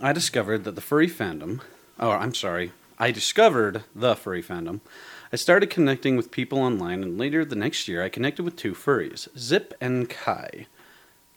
I discovered that the furry fandom, or I'm sorry, I discovered the furry fandom. I started connecting with people online, and later the next year, I connected with two furries, Zip and Kai,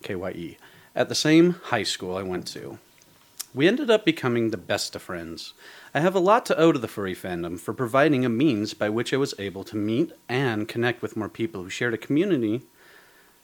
K Y E, at the same high school I went to. We ended up becoming the best of friends. I have a lot to owe to the furry fandom for providing a means by which I was able to meet and connect with more people who shared a community.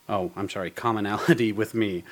Oh, I'm sorry, commonality with me.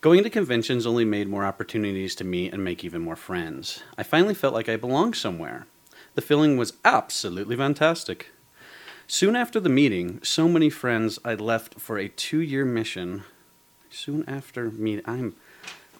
Going to conventions only made more opportunities to meet and make even more friends. I finally felt like I belonged somewhere. The feeling was absolutely fantastic. Soon after the meeting, so many friends I left for a two year mission. Soon after meet, I'm.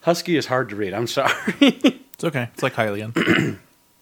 Husky is hard to read, I'm sorry. It's okay. It's like Hylian.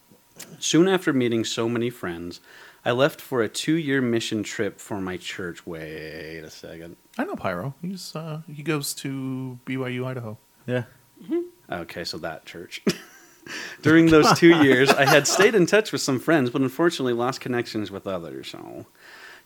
Soon after meeting so many friends, I left for a two year mission trip for my church. Wait a second. I know Pyro. He's uh, he goes to BYU Idaho. Yeah. Okay, so that church. During those two years, I had stayed in touch with some friends, but unfortunately lost connections with others. So,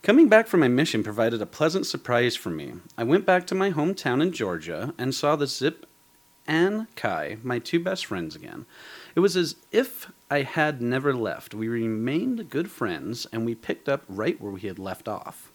coming back from my mission provided a pleasant surprise for me. I went back to my hometown in Georgia and saw the Zip and Kai, my two best friends, again. It was as if I had never left. We remained good friends, and we picked up right where we had left off.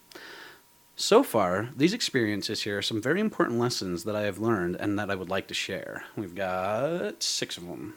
So far, these experiences here are some very important lessons that I have learned and that I would like to share. We've got six of them.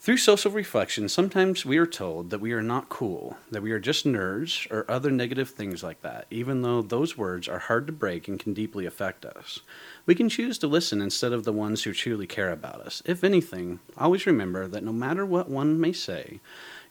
Through social reflection, sometimes we are told that we are not cool, that we are just nerds, or other negative things like that, even though those words are hard to break and can deeply affect us. We can choose to listen instead of the ones who truly care about us. If anything, always remember that no matter what one may say,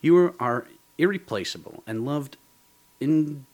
you are irreplaceable and loved in.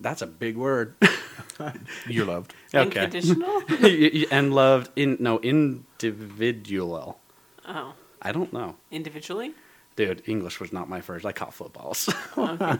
That's a big word. You're loved. okay. Unconditional? and loved in no individual. oh. I don't know. Individually? Dude, English was not my first. I caught footballs. Okay.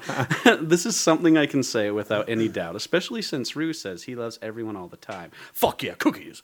this is something I can say without any doubt, especially since Rue says he loves everyone all the time. Fuck yeah, cookies.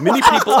many people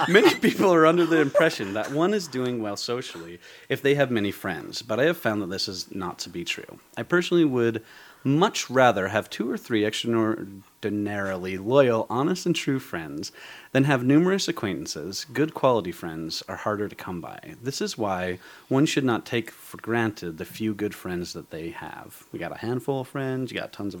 many people are under the impression that one is doing well socially if they have many friends, but I have found that this is not to be true. I personally would much rather have two or three extraordinarily loyal, honest, and true friends than have numerous acquaintances. Good quality friends are harder to come by. This is why one should not take for granted the few good friends that they have. We got a handful of friends, you got tons of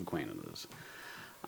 acquaintances.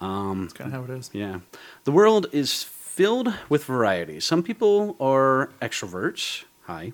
Um, That's kind of how it is. Yeah. The world is filled with variety. Some people are extroverts, hi,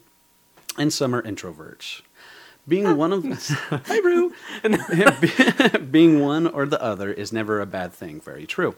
and some are introverts. Being oh. one of Hi Rue. Being one or the other is never a bad thing. Very true.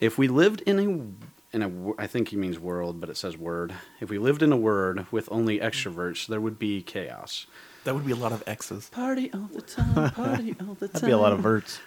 If we lived in a in a wo- I think he means world, but it says word. If we lived in a word with only extroverts, there would be chaos. That would be a lot of X's. Party all the time, party all the time. That'd be a lot of verts.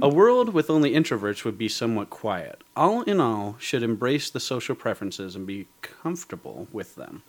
A world with only introverts would be somewhat quiet. All in all, should embrace the social preferences and be comfortable with them.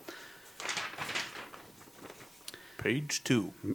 Page two.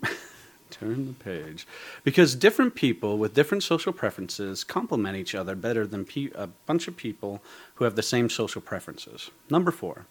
Turn the page. Because different people with different social preferences complement each other better than pe- a bunch of people who have the same social preferences. Number four,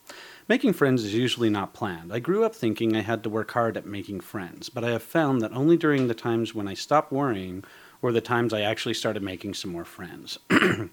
making friends is usually not planned. I grew up thinking I had to work hard at making friends, but I have found that only during the times when I stopped worrying were the times I actually started making some more friends.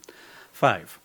Five,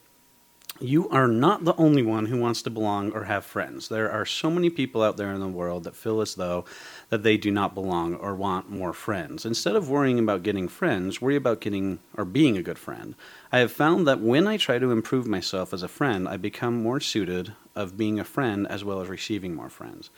you are not the only one who wants to belong or have friends. There are so many people out there in the world that feel as though that they do not belong or want more friends. Instead of worrying about getting friends, worry about getting or being a good friend. I have found that when I try to improve myself as a friend, I become more suited of being a friend as well as receiving more friends.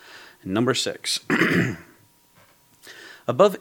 And number 6. Above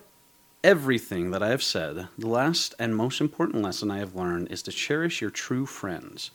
everything that I have said, the last and most important lesson I have learned is to cherish your true friends.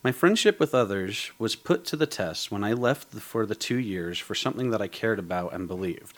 My friendship with others was put to the test when I left for the two years for something that I cared about and believed.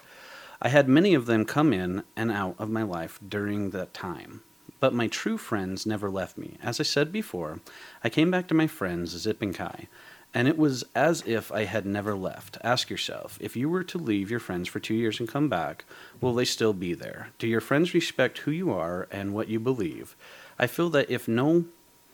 I had many of them come in and out of my life during that time, but my true friends never left me. As I said before, I came back to my friends, Zip and Kai, and it was as if I had never left. Ask yourself if you were to leave your friends for two years and come back, will they still be there? Do your friends respect who you are and what you believe? I feel that if no,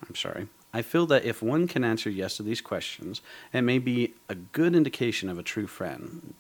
I'm sorry, I feel that if one can answer yes to these questions, it may be a good indication of a true friend.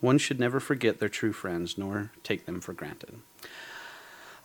One should never forget their true friends nor take them for granted.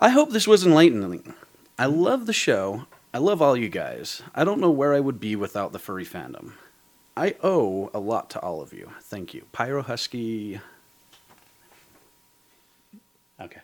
I hope this was enlightening. I love the show. I love all you guys. I don't know where I would be without the furry fandom. I owe a lot to all of you. Thank you. Pyro Husky. Okay.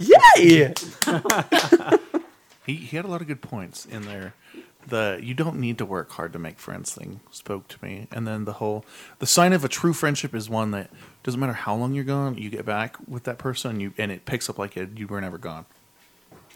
Yay! He he had a lot of good points in there. The you don't need to work hard to make friends thing spoke to me, and then the whole the sign of a true friendship is one that doesn't matter how long you're gone, you get back with that person, you and it picks up like it, you were never gone.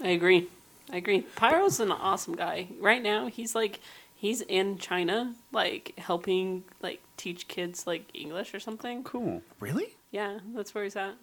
I agree. I agree. Pyro's an awesome guy. Right now, he's like he's in China, like helping like teach kids like English or something. Cool. Really? Yeah, that's where he's at.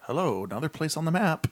Hello, another place on the map.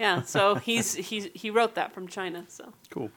Yeah, so he's he's he wrote that from China. So Cool.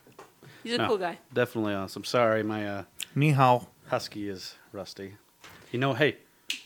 he's a No, cool guy. Definitely awesome. Sorry, my uh, Ni hao. husky is rusty. You know, hey,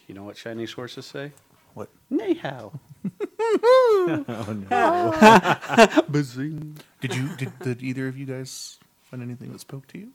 you know what Chinese horses say? What? Ni hao. oh no. Bazing. Did you did, did either of you guys find anything that spoke to you?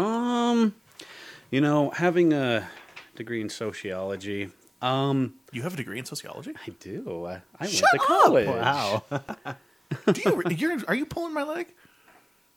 Um, you know, having a degree in sociology. Um, You have a degree in sociology. I do. I, I went Shut to up! college. Wow. Do you? You're, are you pulling my leg?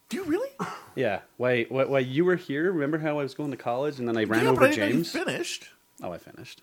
Do you really? Yeah. Why? wait, wait. You were here. Remember how I was going to college and then I ran yeah, over but I didn't know you James? finished. Oh, I finished.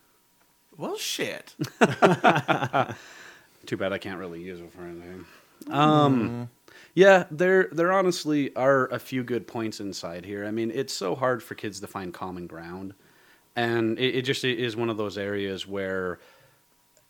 Well, shit. Too bad I can't really use it for anything. Um, yeah, there there honestly are a few good points inside here. I mean, it's so hard for kids to find common ground, and it, it just is one of those areas where,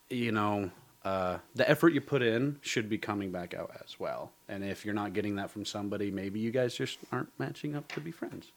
you know, uh, the effort you put in should be coming back out as well. And if you're not getting that from somebody, maybe you guys just aren't matching up to be friends.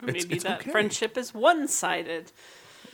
Or maybe it's that okay. friendship is one sided.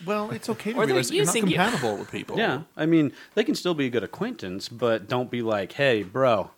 Well, it's okay to Or they're realize you're not using you. compatible with people. Yeah, I mean, they can still be a good acquaintance, but don't be like, "Hey, bro,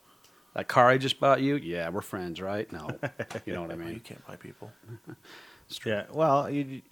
that car I just bought you, yeah, we're friends, right?" No, you know what I mean. You can't buy people. Yeah. Well, you,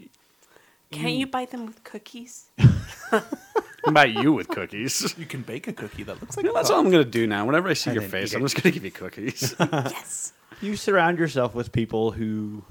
Can't you mm. buy them with cookies? Buy you with cookies. You can bake a cookie that looks like You a that's all I'm gonna do now. Whenever I see And your face, I'm just gonna give you cookies. yes. you surround yourself with people who.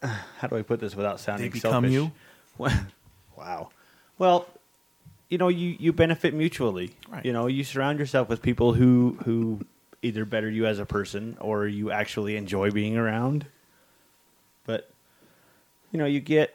How do I put this without sounding become selfish? you? Well- wow. Well, you know, you you benefit mutually. Right. You know, you surround yourself with people who who either better you as a person or you actually enjoy being around. But you know, you get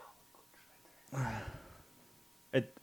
it.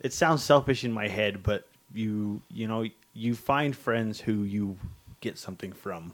It sounds selfish in my head, but you you know you find friends who you get something from.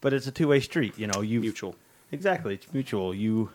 But it's a two way street. You know, you Mutual. Exactly, it's mutual. You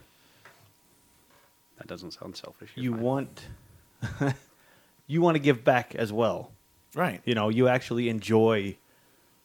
That doesn't sound selfish. Fine. want you want to give back as well. Right. You know, you actually enjoy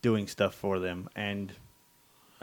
doing stuff for them, and,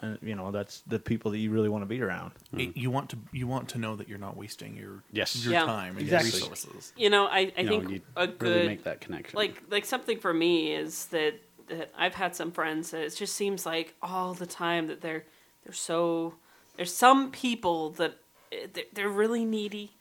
and you know that's the people that you really want to be around. It- you want to you want to know that you're not wasting your Yes. your Yeah. time and Exactly. your resources. You know, I, I You think you a really good make that connection. like like something for me is that that I've had some friends that it just seems like all the time that they're they're so there's some people that eh, they're- they're really needy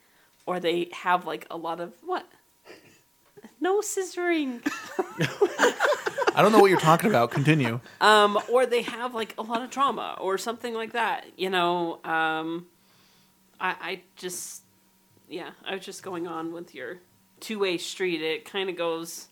or they have like a lot of what no scissoring I don't know what you're talking about. Continue. um or they have like a lot of trauma or something like that you know um I I just yeah I was just going on with your two-way street it kind of goes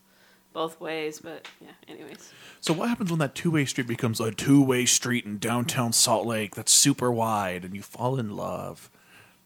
both ways but yeah anyways So what happens when that two-way street becomes a two-way street in downtown Salt Lake that's super wide and you fall in love?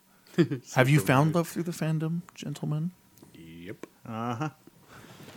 Have you found love through the fandom, gentlemen? yep. Uh huh.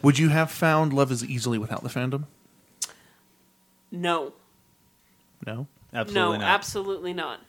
Would you have found love as easily without the fandom? no No. Absolutely no, not. absolutely not.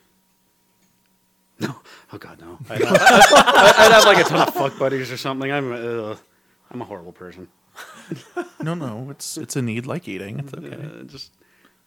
No. Oh God, no. I'd, I'd have like a ton of fuck buddies or something. I'm uh, I'm a horrible person. No, no. It's it's a need like eating. It's okay. Uh, just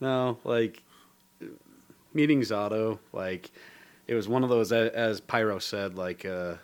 no, like meeting Zato. Like it was one of those, a- as Pyro said. Like uh,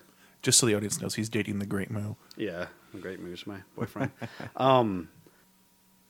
Just so the audience knows, he's dating the Great Moo. yeah, a great moose, my boyfriend. um,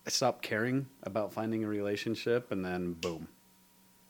I stopped caring about finding a relationship, and then boom,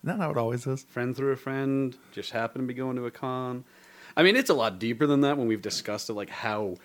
Isn't that how it always is? friend through a friend. Just happened to be going to a con. I mean, it's a lot deeper than that when we've discussed it, like how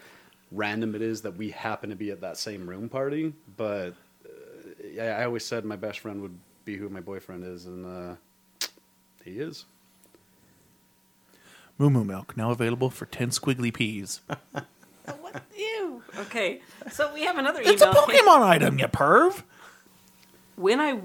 random it is that we happen to be at that same room party. But uh, yeah, I always said my best friend would be who my boyfriend is, and uh, he is. Moo Moo Milk now available for ten squiggly peas. What? Ew. Okay, so we have another it's a email. Pokemon item, you perv. When I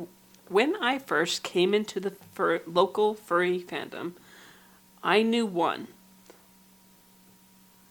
when I first came into the fur, local furry fandom, I knew one.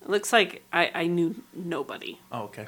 It looks like I, I knew nobody. Oh, okay.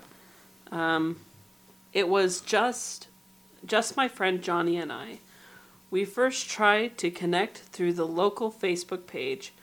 Um, It was just just my friend Johnny and I. We first tried to connect through the local Facebook page,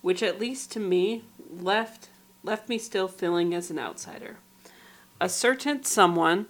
which at least to me left left me still feeling as an outsider. A certain someone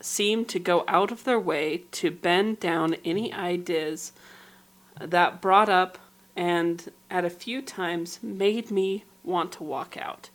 seemed to go out of their way to bend down any ideas that brought up and at a few times made me want to walk out.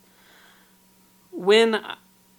When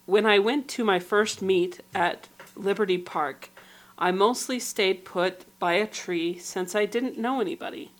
when I went to my first meet at Liberty Park, I mostly stayed put by a tree since I didn't know anybody.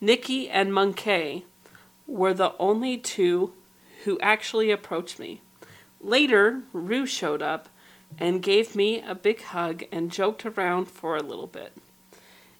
Nikki and Monkey were the only two who actually approached me. Later, Rue showed up and gave me a big hug and joked around for a little bit.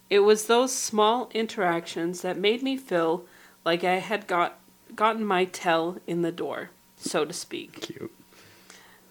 It was those small interactions that made me feel like I had got gotten my tell in the door, so to speak Cute.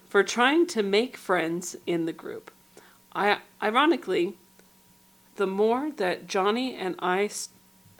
for trying to make friends in the group. I ironically, the more that Johnny and I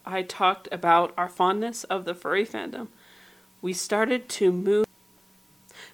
I talked about our fondness of the furry fandom, we started to move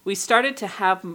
we started to have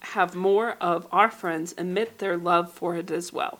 have more of our friends admit their love for it as well.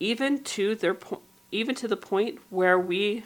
Even to their po- even to the point where we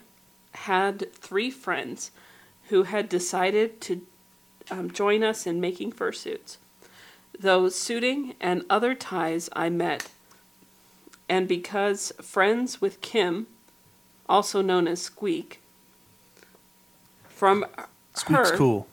had three friends who had decided to um, join us in making fursuits those suiting and other ties I met, and because friends with Kim, also known as Squeak, From Squeak's her, cool.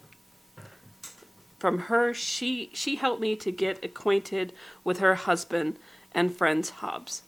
from her, she she helped me to get acquainted with her husband and friends Hobbs.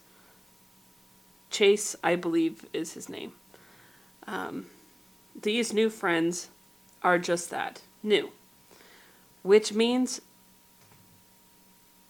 Chase, I believe, is his name. Um, these new friends are just that new, which means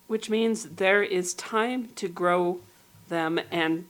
which means there is time to grow them and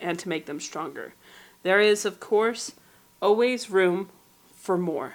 and to make them stronger. There is, of course, always room for more.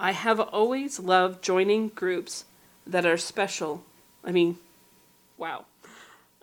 I have always loved joining groups that are special. I mean, wow.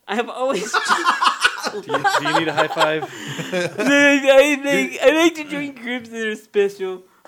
I have always Do you, do you need a high five? I like I like to join groups that are special.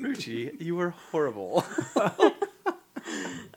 Ruchi, you were horrible.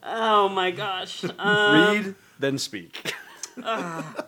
Oh my gosh. Um, Read, then speak. Oh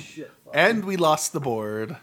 shit! And we lost the board.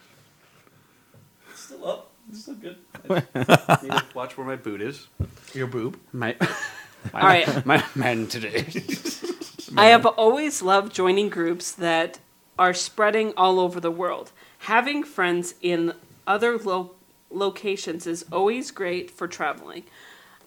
Still up. Still good. need to watch where my boot is. Your boob. My, my, All right. my man today. I have always loved joining groups that are spreading all over the world. Having friends in other lo- locations is always great for traveling.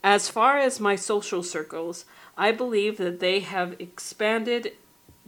As far as my social circles, I believe that they have expanded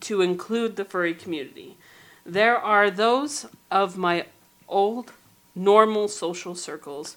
to include the furry community. There are those of my old, normal social circles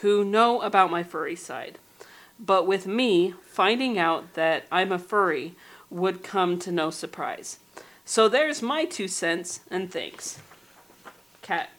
who know about my furry side. But with me, finding out that I'm a furry would come to no surprise. So there's my two cents and thanks. Cat.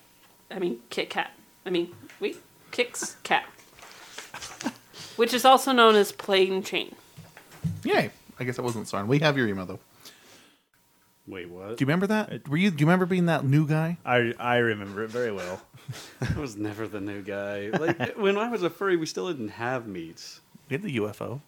I mean, Kit Kat. I mean, wait, Kicks Cat. Which is also known as plain chain. Yay. I guess I wasn't sorry. We have your email though. Wait, what? Do you remember that? Were you? Do you remember being that new guy? I I remember it very well. I was never the new guy. Like when I was a furry, we still didn't have meets. You had the UFO, and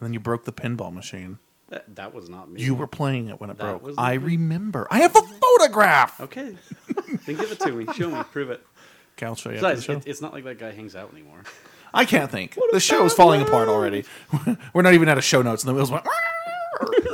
then you broke the pinball machine. That, that was not me. You were playing it when it That broke. was I me. remember. I have a photograph. okay. then give it to me. Show me. Prove it. Okay, I'll show you after the Besides, show. it, it's not like that guy hangs out anymore. I can't think. The show is falling apart already. We're not even out of show notes, and the wheels went.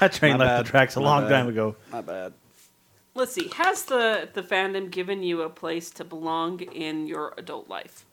That train My left bad. the tracks a My long bad. time ago. Not bad. Let's see. Has the, the fandom given you a place to belong in your adult life?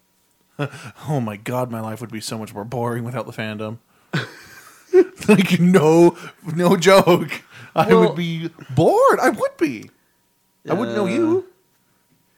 Oh my god, my life would be so much more boring without the fandom. like no, no joke. I Well- would be bored. I would be. I wouldn't know you. Uh,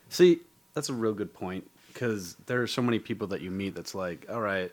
see, that's a real good point because there are so many people that you meet that's like, all right,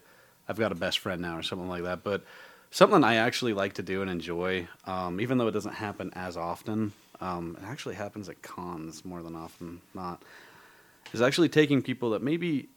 I've got a best friend now or something like that. But something I actually like to do and enjoy, um, even though it doesn't happen as often, um, it actually happens at cons more than often not, is actually taking people that maybe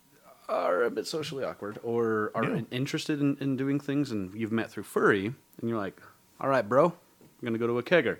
are a bit socially awkward or are Yeah. interested in, in doing things and you've met through furry and you're like, all right, bro, I'm going to go to a kegger.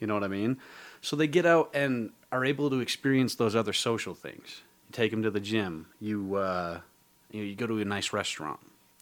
You know what I mean? So they get out and are able to experience those other social things. You take them to the gym. You uh, you, know, you go to a nice restaurant.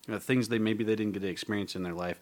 You know, things they maybe they didn't get to experience in their life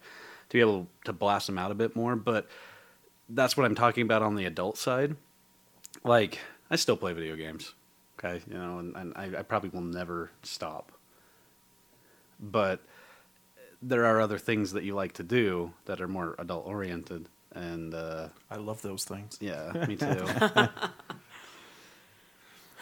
to be able to blast them out a bit more. But that's what I'm talking about on the adult side. Like I still play video games. Okay, you know, and, and I, I probably will never stop. But there are other things that you like to do that are more adult oriented, and uh, I love those things. yeah, me too.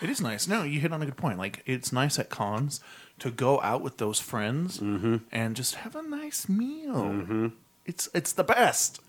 It is nice. No, you hit on a good point. Like it's nice at cons to go out with those friends mm-hmm. and just have a nice meal. Mm-hmm. It's it's the best.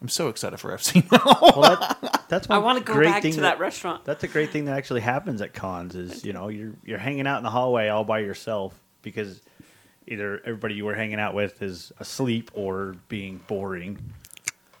I'm so excited for FC now. Well, that, that's one I want to go great back thing to that restaurant. That's a great thing that actually happens at cons. Is you know you're you're hanging out in the hallway all by yourself because either everybody you were hanging out with is asleep or being boring.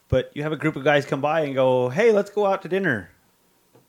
But you have a group of guys come by and go, "Hey, let's go out to dinner,"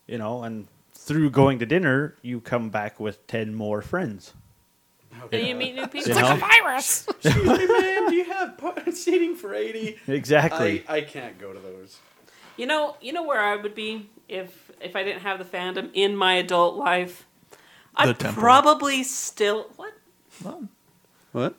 you know, and through going to dinner, you come back with ten more friends. And you meet new people. You know? A virus. Excuse me, ma'am. Do you have par- seating for eighty? Exactly. I, I can't go to those. You know, you know where I would be if if I didn't have the fandom in my adult life. I'd probably still what? What?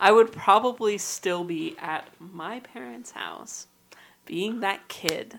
I would probably still be at my parents' house, being that kid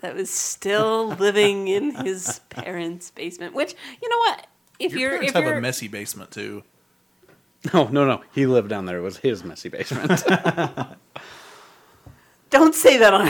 that was still living in his parents' basement. Which you know what? If Your you're parents if have you're a messy basement too. No, no, no. He lived down there. It was his messy basement. don't say that on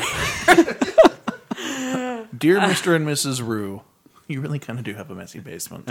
Dear Mr. and Mrs. Rue, you really kind of do have a messy basement.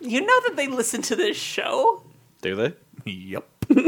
You know that they listen to this show? Do they? yep.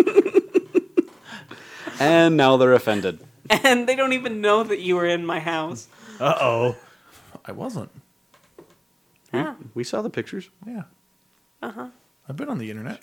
And now they're offended. And they don't even know that you were in my house. Uh oh. I wasn't. Ah. We saw the pictures. Yeah. Uh huh. I've been on the internet.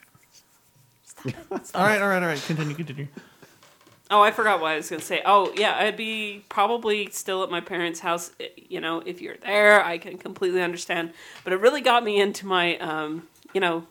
all right, all right, all right. Continue, continue. Oh, I forgot what I was going to say. Oh, yeah, I'd be probably still at my parents' house. You know, if you're there, I can completely understand. But it really got me into my, um, you know,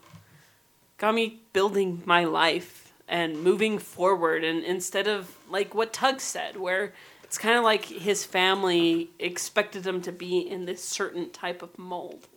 got me building my life and moving forward. And instead of like what Tux said, where it's kind of like his family expected him to be in this certain type of mold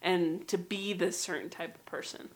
and to be this certain type of person.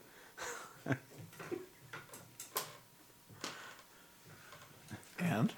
And?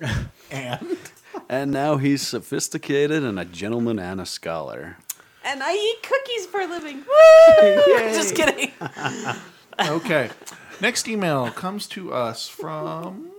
and? And now he's sophisticated and a gentleman and a scholar. And I eat cookies for a living. Woo! Just kidding. Okay. Next email comes to us from.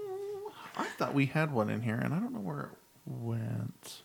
I thought we had one in here, and I don't know where it went.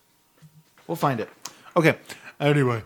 We'll find it. Okay. Anyway,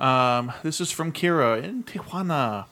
um, this is from Kira in Tijuana.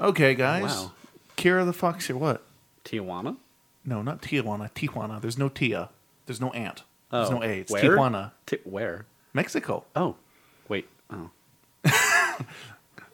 Okay, guys. Wow. Kira the Fox here. What? Tijuana? No, not Tijuana. Tijuana. There's no Tia. There's no ant. There's Oh, no A. It's where? Tijuana, Ti- where? Mexico. Oh, wait. Oh.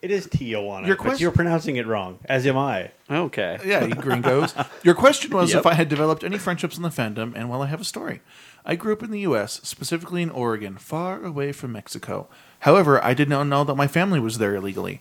It is Tijuana, Your but question- you're pronouncing it wrong, as am I. Okay. Yeah, you gringos. Your question was Yep. if I had developed any friendships in the fandom, and well, I have a story. I grew up in the U.S., specifically in Oregon, far away from Mexico. However, I did not know that my family was there illegally.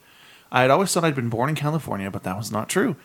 I had always thought I'd been born in California, but that was not true.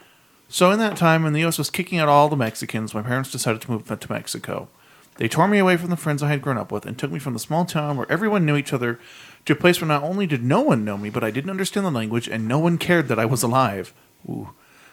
So, in that time, when the U.S. was kicking out all the Mexicans, my parents decided to move to Mexico. They tore me away from the friends I had grown up with and took me from the small town where everyone knew each other to a place where not only did no one know me, but I didn't understand the language and no one cared that I was alive. Ooh.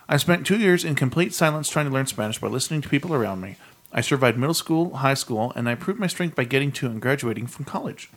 I spent two years in complete silence trying to learn Spanish by listening to people around me. I survived middle school, high school, and I proved my strength by getting to and graduating from college.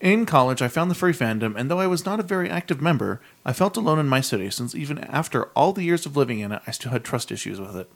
In college, I found the furry fandom, and though I was not a very active member, I felt alone in my city since even after all the years of living in it, I still had trust issues with it.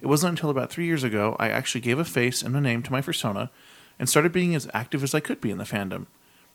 It wasn't until about three years ago I actually gave a face and a name to my persona and started being as active as I could be in the fandom.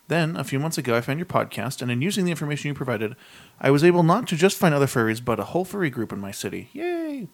Then, a few months ago, I found your podcast, and in using the information you provided, I was able not to just find other furries, but a whole furry group in my city. Yay!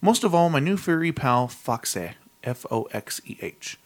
Most of all, my new furry pal, Foxe, F O X E H.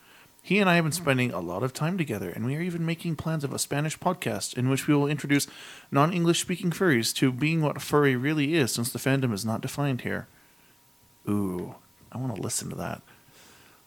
He and I have been spending a lot of time together, and we are even making plans of a Spanish podcast in which we will introduce non English speaking furries to being what furry really is, since the fandom is not defined here. Ooh, I want to listen to that.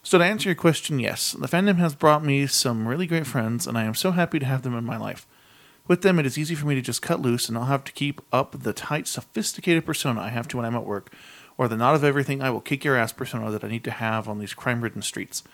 So, to answer your question, yes, the fandom has brought me some really great friends, and I am so happy to have them in my life. With them, it is easy for me to just cut loose and not have to keep up the tight, sophisticated persona I have to when I'm at work, or the not of everything I will kick your ass persona that I need to have on these crime ridden streets.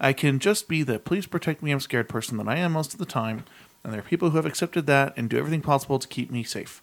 I can just be the please protect me, I'm scared person that I am most of the time, and there are people who have accepted that and do everything possible to keep me safe.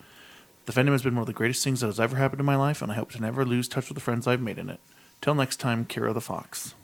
The fandom has been one of the greatest things that has ever happened in my life, and I hope to never lose touch with the friends I've made in it. Till next time, Kira the Fox.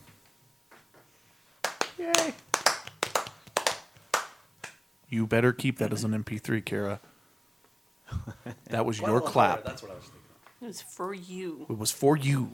Yay! You better keep that as an MP3, Kira. That was your clap. That's what I was thinking. It was for you, It was for you.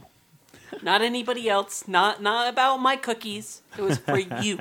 not anybody else. Not not about my cookies. It was for you.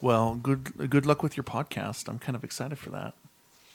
Well, good good luck with your podcast. I'm kind of excited for that.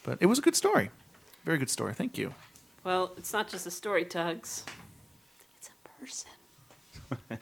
But it was a good story. Very good story. Thank you. Well, it's not just a story, Tux. It's a person.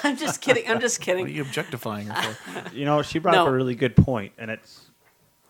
I'm just kidding. I'm just What are kidding. you objectifying her for? You know, she brought No. up a really good point, and it's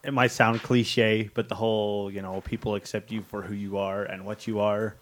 it might sound cliche, but the whole you know people accept you for who you are and what you are,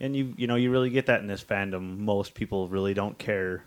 and you you know you really get that in this fandom. Most people really don't care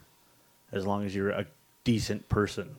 as long as you're a decent person.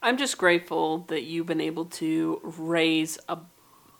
I'm just grateful that you've been able to raise a,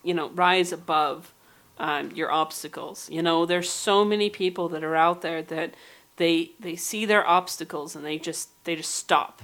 you know, rise above um, your obstacles. You know, there's so many people that are out there that they they see their obstacles and they just they just stop,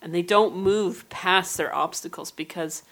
and they don't move past their obstacles because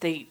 they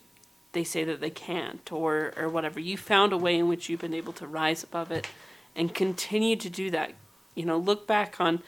they say that they can't or or whatever. You found a way in which you've been able to rise above it and continue to do that. You know, look back on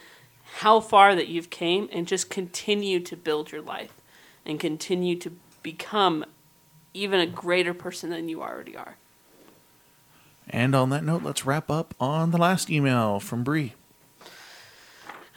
how far that you've came and just continue to build your life and continue to become even a greater person than you already are. And on that note, let's wrap up on the last email from Bree.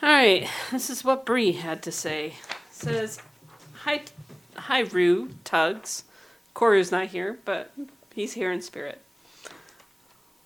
All right, this is what Bree had to say. says, "Hi, hi, Rue Tux. Koru's not here, but he's here in spirit.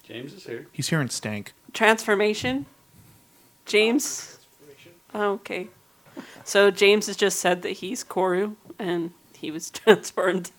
James is here. He's here in stank. Transformation. James. Oh, okay. So James has just said that he's Koru and he was transformed.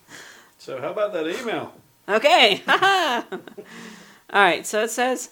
So how about that email? Okay. All right. So it says,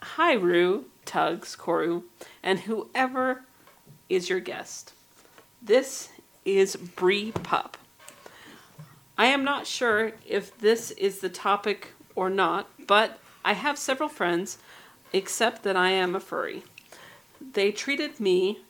"Hi, Rue, Tux, Koru, and whoever is your guest. This is Bree Pup. I am not sure if this is the topic or not, but I have several friends, except that I am a furry. They treated me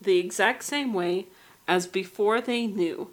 the exact same way as before they knew,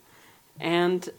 and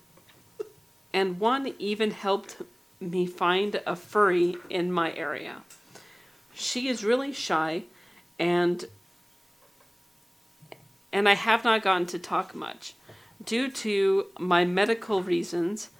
and one even helped me find a furry in my area. She is really shy and and I have not gotten to talk much due to my medical reasons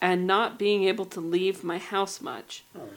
and not being able to leave my house much. Oh.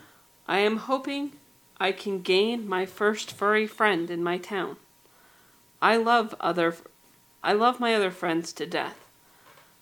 I am hoping I can gain my first furry friend in my town. I love other I love my other friends to death.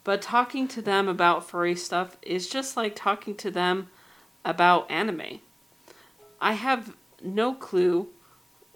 But talking to them about furry stuff is just like talking to them about anime. I have no clue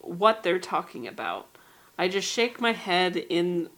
what they're talking about. I just shake my head in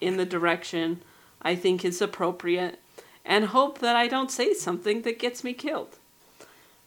in the direction I think is appropriate and hope that I don't say something that gets me killed.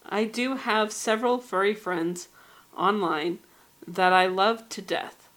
I do have several furry friends online that I love to death,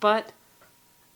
but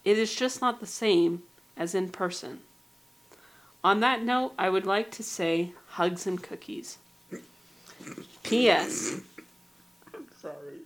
it is just not the same as in person. On that note, I would like to say hugs and cookies. P.S. Sorry.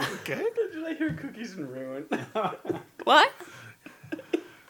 Okay. Did I hear cookies and ruin? What?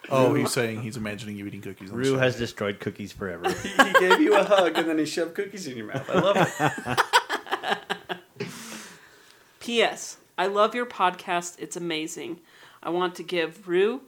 Oh, he's saying he's imagining you eating cookies. on the Rue show. has destroyed cookies forever. he gave you a hug and then he shoved cookies in your mouth. I love it. P.S. I love your podcast. It's amazing. I want to give Rue,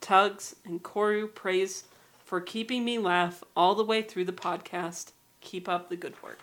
Tux, and Koru praise for keeping me laugh all the way through the podcast. Keep up the good work.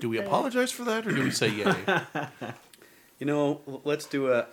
Do we apologize for that, or do we say yay? You know, let's do a.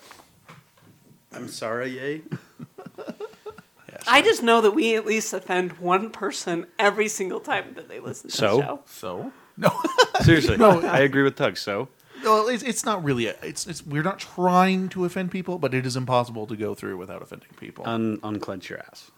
I'm sorry, yay. I just know that we at least offend one person every single time that they listen to So? the show. so no, Seriously, No. I agree with Tug. So no, it's, it's not really. A, it's it's we're not trying to offend people, but it is impossible to go through without offending people. un- unclench your ass.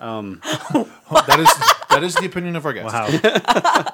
Um, that is that is the opinion of our guest. wow.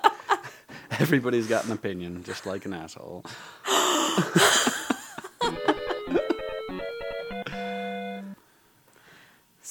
Everybody's got an opinion, just like an asshole.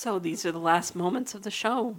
So these are the last moments of the show.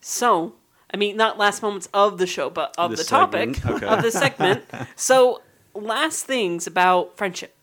So, I mean, not last moments of the show, but of The the, topic okay. of the segment. so, last things about friendship.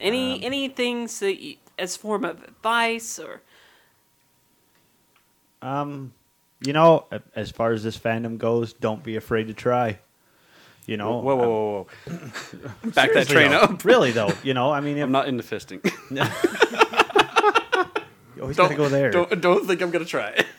Any any things that you, as form of advice or Um, you know, as far as this fandom goes, don't be afraid to try. You know, Whoa, whoa, whoa, whoa! Back that train though. up. Really though, you know, I mean, if, I'm not into fisting. you always gotta go there. Don't, don't think I'm gonna try.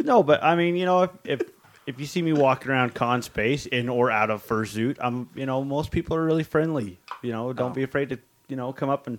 No, but I mean, you know, if, if if you see me walking around con space in or out of fursuit, I'm, you know, most people are really friendly. You know, don't oh. be afraid to, you know, come up and.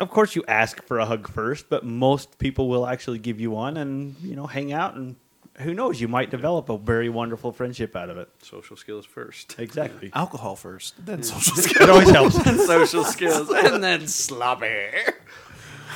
Of course, you ask for a hug first, but most people will actually give you one, and you know, hang out, and who knows, you might develop a very wonderful friendship out of it. Social skills first. Exactly. Alcohol first, then social skills. It always helps. Social skills, and then sloppy.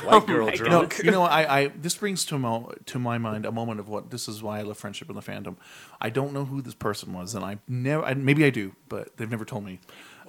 White girl my You know, drunk. you know, I, I this brings to mo- to my mind a moment of what this is why I love friendship in the fandom. I don't know who this person was, and I never. I, maybe I do, but they've never told me.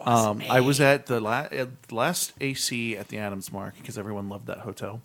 Um, I was at the la- at the last AC at the Adams Mark because everyone loved that hotel.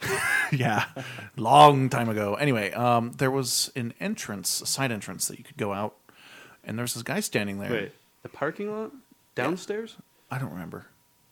yeah, long time ago. Anyway, um, there was an entrance, a side entrance that you could go out, and there's this guy standing there. Wait, the parking lot downstairs? I don't remember.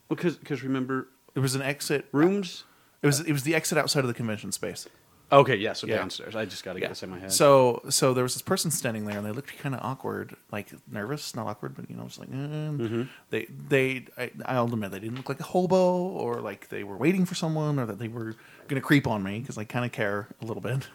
Because because remember There was an exit. rooms. It was it was the exit outside of the convention space. Okay, yeah. So Yeah. downstairs. I just got to get this in my head. So so there was this person standing there, and they looked kind of awkward, like nervous, not awkward, but you know, just like mm. they they. I, I'll admit they didn't look like a hobo, or like they were waiting for someone, or that they were gonna creep on me because I kind of care a little bit.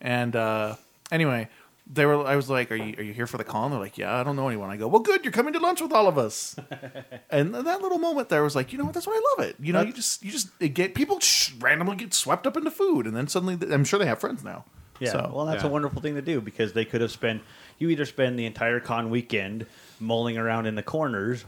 And uh, anyway, they were. I was like, "Are you are you here for the call?" And they're like, "Yeah, I don't know anyone." I go, "Well, good. You're coming to lunch with all of us." and that little moment there was like, you know what? That's why I love it. You know, you just you just get people sh- randomly get swept up into food, and then suddenly I'm sure they have friends now. Yeah, So, well, that's yeah. a wonderful thing to do because they could have spent. You either spend the entire con weekend mulling around in the corners,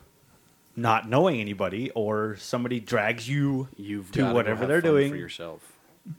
not knowing anybody, or somebody drags you You've to gotta whatever have they're fun doing, for yourself.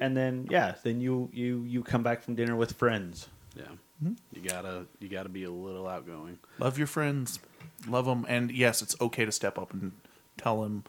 and then yeah, then you you you come back from dinner with friends. Yeah, Mm-hmm. you gotta you gotta be a little outgoing. love your friends, love them, and yes, it's okay to step up and tell them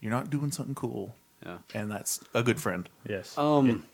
you're not doing something cool, Yeah. and that's a good friend. Yes. Um,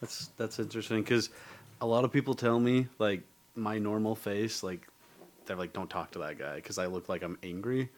that's that's interesting because a lot of people tell me like my normal face, like they're like, "Don't talk to that guy" because I look like I'm angry.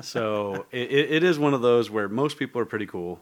So it, it, it is one of those where most people are pretty cool.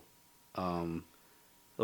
Um,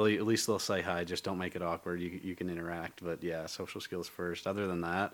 at least they'll say hi. Just don't make it awkward. You you can interact, but yeah, social skills first. Other than that,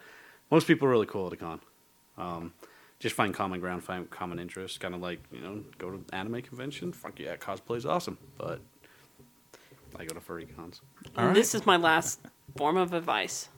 most people are really cool at a con. Um, just find common ground, find common interests. Kind of like you know, go to anime convention. Fuck yeah, cosplay's awesome, but I go to furry cons. All right. This is my last form of advice.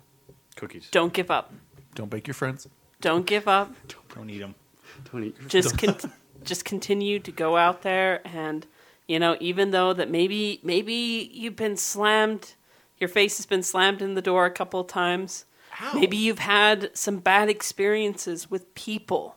Cookies. Don't give up. Don't bake your friends. Don't give up. Don't eat them. Don't eat. Just con- just continue to go out there and you know, even though that maybe maybe you've been slammed, your face has been slammed in the door a couple of times. Maybe you've had some bad experiences with people.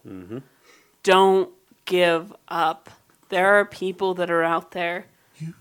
Don't give up. There are people that are out there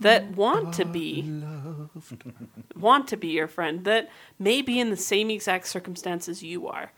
that want to be want to be your friend that may be in the same exact circumstances you are.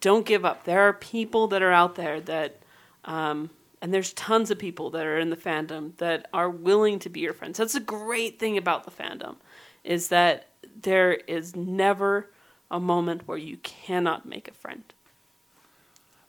Don't give up. There are people that are out there that um, and there's tons of people that are in the fandom that are willing to be your friends. That's a great thing about the fandom is that there is never a moment where you cannot make a friend.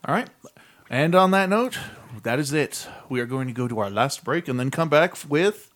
All right. And on that note, that is it. We are going to go to our last break and then come back with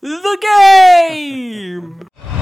The game.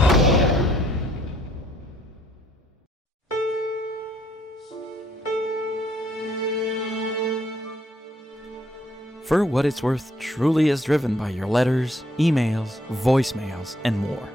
For What It's Worth truly is driven by your letters, emails, voicemails, and more.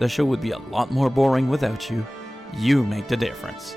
The show would be a lot more boring without you. You make the difference.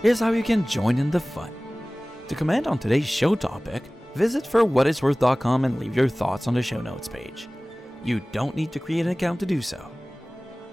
Here's how you can join in the fun. To comment on today's show topic, visit forwhatitsworth.com and leave your thoughts on the show notes page. You don't need to create an account to do so.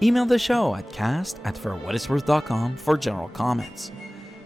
Email the show at cast at forwhatitsworth.com for general comments.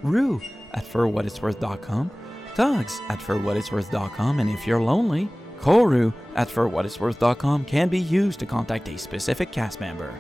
Rue at forwhatitsworth.com, Tux at forwhatitsworth.com, and if you're lonely, Koru at forwhatitsworth.com can be used to contact a specific cast member.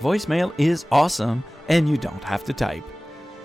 Voicemail is awesome, and you don't have to type.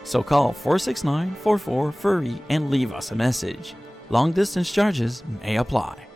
So call 469 44 Furry and leave us a message. Long distance charges may apply.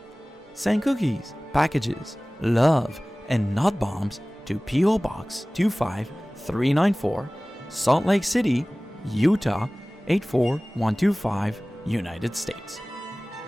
Send cookies, packages, love, and not bombs to P.O. Box 25394, Salt Lake City, Utah 84125, United States.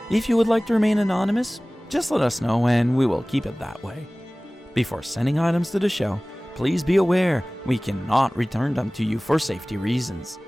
If you would like to remain anonymous, just let us know and we will keep it that way. Before sending items to the show, please be aware we cannot return them to you for safety reasons.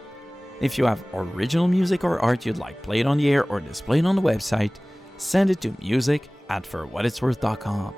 If you have original music or art you'd like played on the air or displayed on the website, send it to music at forwhatitsworth.com.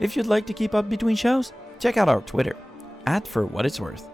If you'd like to keep up between shows, check out our Twitter at For What It's Worth,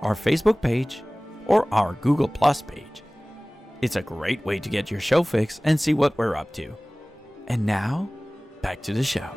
our Facebook page, or our Google Plus page. It's a great way to get your show fix and see what we're up to. And now, back to the show.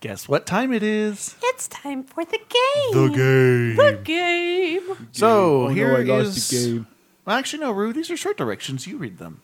guess what time it is? It's time for the game. The game. The game. So Oh, no, here I lost is- the game. Well, actually, no, Rue. These are short directions. You read them.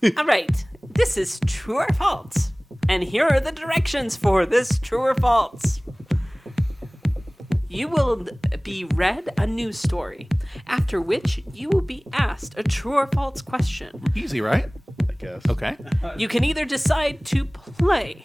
All right. This is true or false. And here are the directions for this true or false. You will be read a news story, after which you will be asked a true or false question. Easy, right? I guess. Okay. You can either decide to play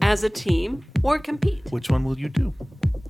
as a team or compete. Which one will you do?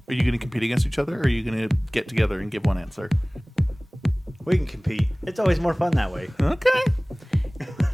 Are you going to compete against each other, or are you going to get together and give one answer? We can compete. It's always more fun that way. Okay.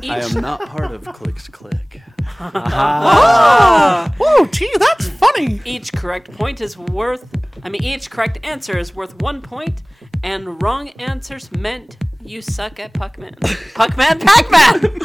Each, I am not part of Clicks Click. Whoa, ah. oh, gee, that's funny. each correct point is worth, I mean, each correct answer is worth one point, and wrong answers meant You suck at Puckman. Puckman, Pac-Man.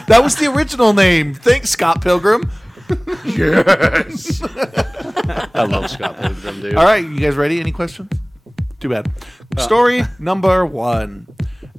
That was the original name. Thanks, Scott Pilgrim. Yes. I love Scott Pilgrim, dude. All right, you guys ready? Any questions? Too bad. Uh, Story number one.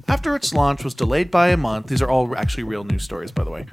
After its launch was delayed by a month, these are all actually real news stories, by the way.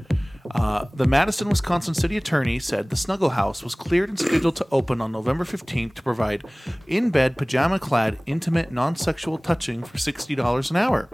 Uh, the Madison, Wisconsin city attorney said the Snuggle House was cleared and scheduled to open on November 15th to provide in bed, pajama clad, intimate, non sexual touching for $60 an hour.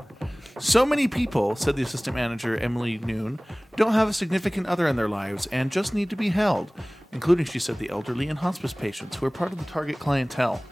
So many people, said the assistant manager Emily Noon, don't have a significant other in their lives and just need to be held, including, she said, the elderly and hospice patients who are part of the target clientele.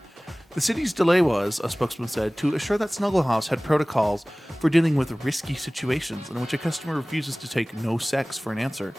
The city's delay was, a spokesman said, to assure that Snuggle House had protocols for dealing with risky situations in which a customer refuses to take no sex for an answer.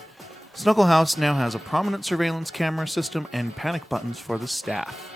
Snuggle House now has a prominent surveillance camera system and panic buttons for the staff.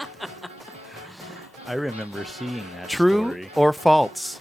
I remember seeing that. True story. or false?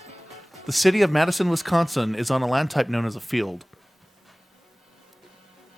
The city of Madison, Wisconsin is on a land type known as a field.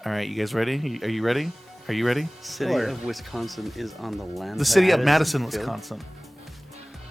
All right, you guys ready? Are you ready? Are you ready? City Sure. of Wisconsin is on the land. The city of Madison Madison, Field. Wisconsin.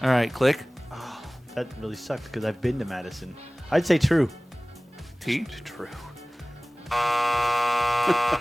All right, click. That really sucked because I've been to Madison. I'd say true. T. True.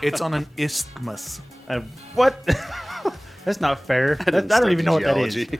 It's on an isthmus. Uh, what? That's not fair. That- I, didn't don't study even know what that is. geology.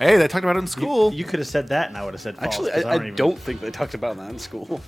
Hey, they talked about it in school. you could have said that, and I would have said false. Actually, 'cause I, I, don't even- don't think they talked about that in school.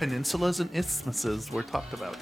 Peninsulas and isthmuses were talked about.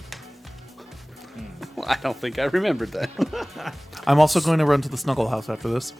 I don't think I remembered that. I'm also going to run to the Snuggle House after this.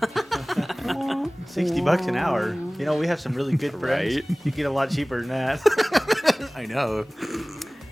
Sixty bucks an hour. You know, we have some really good friends. Right. You get a lot cheaper than that. I know.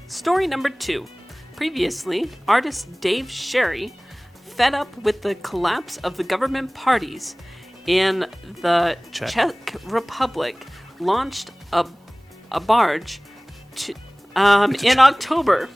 Story number two. Previously, artist Dave Sherry, fed up with the collapse of the government parties in the Czech. Czech Republic, launched a, a barge to, um, in October,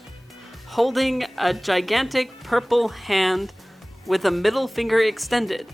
holding a gigantic purple hand with a middle finger extended,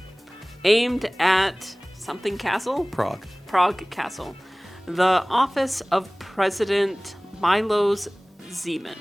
aimed at something castle? Prague. Prague Castle, the office of President Milos Zeman.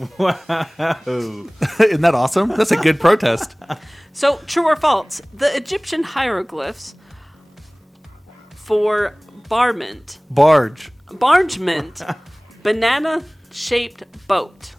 Isn't that awesome? That's a good protest. So, true or false? The Egyptian hieroglyphs for barment, Barge. bargement, banana-shaped boat.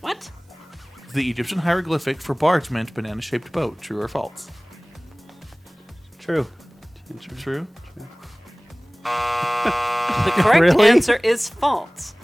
What? The Egyptian hieroglyphic for barge meant banana shaped boat. True or false? True. True. The correct Really? answer is false.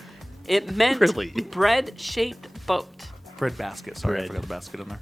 It meant Really? bread-shaped boat. Bread basket. Sorry, I Bread. forgot the basket in there.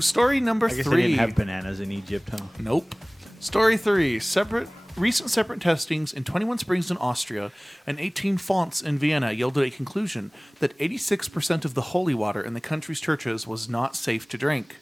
Story number I guess they three. didn't have bananas in Egypt, huh? Nope. Story three. Separate recent separate testings in 21 springs in Austria and 18 fonts in Vienna yielded a conclusion that 86% of the holy water in the country's churches was not safe to drink.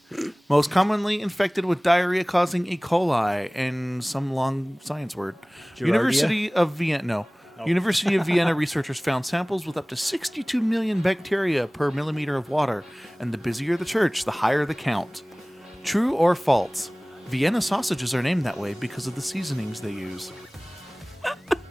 Most commonly infected with diarrhea causing E. coli and some long science word. Giardia? University of Vienna. No. University of Vienna researchers found samples with up to 62 million bacteria per millimeter of water, and the busier the church, the higher the count. True or false? Vienna sausages are named that way because of the seasonings they use.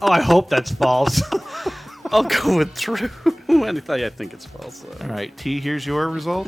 Oh, I hope that's false. I'll go with true. I think- I think it's false. Though. All right, T, here's your result.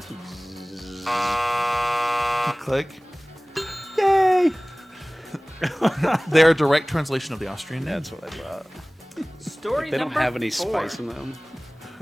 Click. Yay! They're a direct translation of the Austrian name. That's what I thought. Story They don't have any four. spice in them.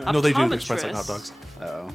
No, they do. They're spiced like hot dogs. Oh.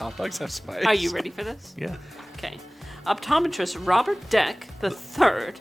Hot dogs have spice. Are you ready for this? Yeah. Okay. Optometrist Robert Deck the third,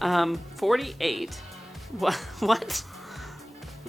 um, 48, wha- what?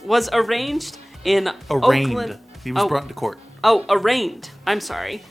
Was arranged in Arraigned. Oakland. He was oh, brought into court. Oh, arraigned. I'm sorry.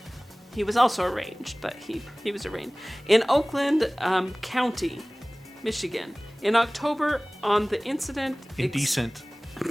He was also arraigned, but he, he was arraigned. In Oakland um, County, Michigan, in October on the incident. ex- Indecent.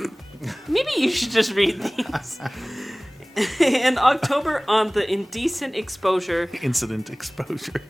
Maybe you should just read these. in October on the indecent exposure. Incident exposure.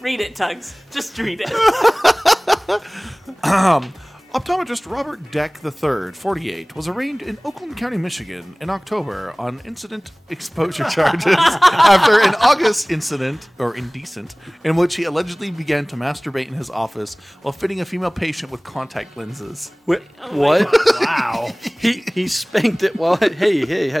Read it, Tux. Just read it. Optometrist Robert Deck III, 48, was arraigned in Oakland County, Michigan in October on incident exposure charges after an August incident, or indecent, in which he allegedly began to masturbate in his office while fitting a female patient with contact lenses. Wait, oh what? wow. he he spanked it while hey hey how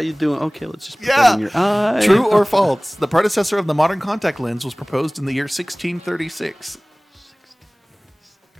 you doing? Okay, let's just put that in your eye. True or false? The predecessor of the modern contact lens was proposed in the year 1636.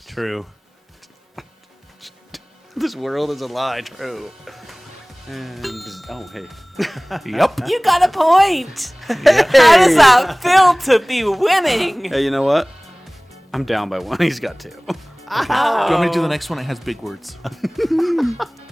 True. This world is a lie. True. And oh hey, Yep. You got a point. How does that feel to be winning? hey, you know what? I'm down by one. He's got two. Oh. Do you want me to do the next one? It has big words.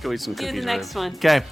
Go eat some Do cookies. the next Ryan. one. Okay.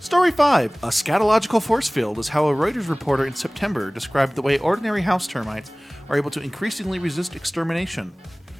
Story 5. A scatological force field is how a Reuters reporter in September described the way ordinary house termites are able to increasingly resist extermination.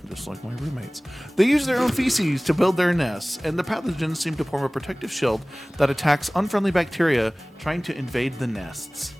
Just like my roommates. They use their own feces to build their nests, and the pathogens seem to form a protective shield that attacks unfriendly bacteria trying to invade the nests.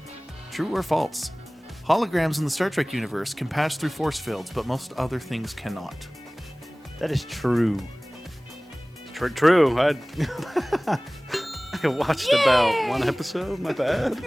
True or false? Holograms in the Star Trek universe can pass through force fields, but most other things cannot. That is true. True. True. I I watched about one episode. My bad.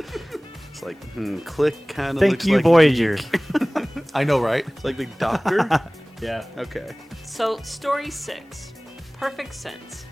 It's like hmm, click kind of. Thank looks you, like, Voyager. I know, right? It's like the doctor. yeah. okay. So, story six, perfect sense.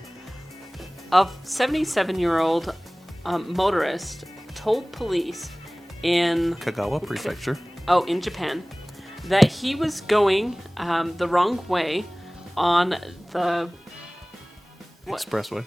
A 77 year old um, motorist told police in Kagawa Prefecture. oh in Japan that he was going um, the wrong way on the what? Expressway.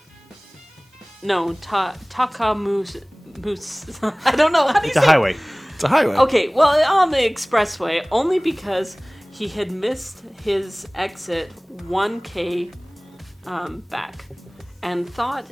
no ta- Takamus. Moose. I don't know how do you It's a highway. It's a highway. Okay, well, on the expressway, only because he had missed his exit 1k um, back, and thought,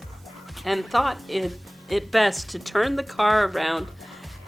and thought it it best to turn the car around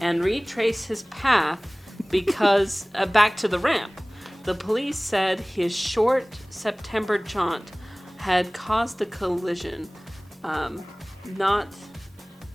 and retrace his path because uh, back to the ramp. The police said his short September jaunt had caused the collision, um, not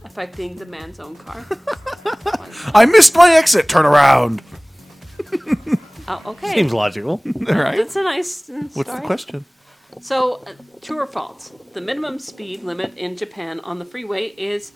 affecting the man's own car. I missed my exit. Turn around. Oh, okay. Seems logical. All right. That's a nice uh, What's the story. question? So, uh, true or false? The minimum speed limit in Japan on the freeway is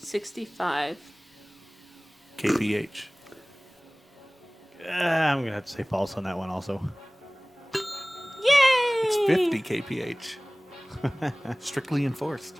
65. KPH. Uh, I'm gonna have to say false on that one also. Yay! It's 50 kph. Strictly enforced.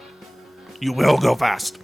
You will go fast.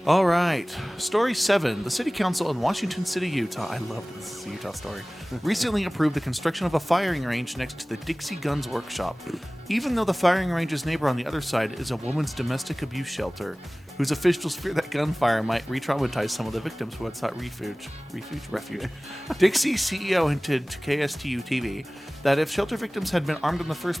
All right. Story seven. The city council in Washington City, Utah. I love this. This is a Utah story. recently approved the construction of a firing range next to the Dixie Guns Workshop. Even though the firing range's neighbor on the other side is a woman's domestic abuse shelter, whose officials fear that gunfire might re-traumatize some of the victims who had sought refuge. Refuge? Refuge. Dixie CEO hinted to KSTU TV that if shelter victims had been armed in the first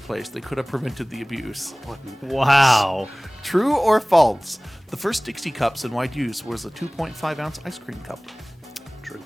place, they could have prevented the abuse. Wow. True or false? The first Dixie cups in wide use was a 2.5 ounce ice cream cup. True.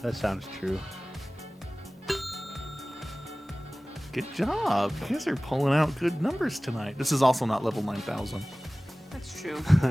That sounds true. Good job. You guys are pulling out good numbers tonight. This is also not level 9000. That's true.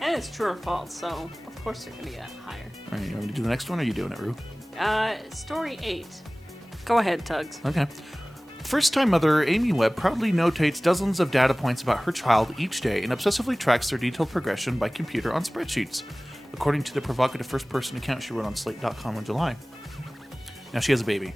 and it's true or false, so of course they're going to get higher. All right, you want me to do the next one or are you doing it, Rue? Uh, story 8. Go ahead, Tux. Okay. First time mother Amy Webb proudly notates dozens of data points about her child each day and obsessively tracks their detailed progression by computer on spreadsheets, according to the provocative first person account she wrote on Slate.com in July. Now she has a baby.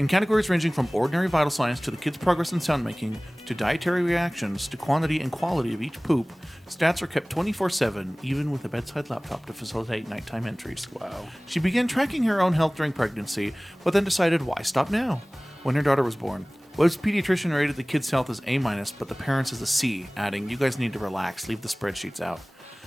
In categories ranging from ordinary vital signs to the kid's progress in sound making, to dietary reactions, to quantity and quality of each poop, stats are kept 24 7, even with a bedside laptop to facilitate nighttime entries. Wow. She began tracking her own health during pregnancy, but then decided why stop now? When her daughter was born. Webb's pediatrician rated the kid's health as A minus, but the parents as a C, adding, You guys need to relax, leave the spreadsheets out.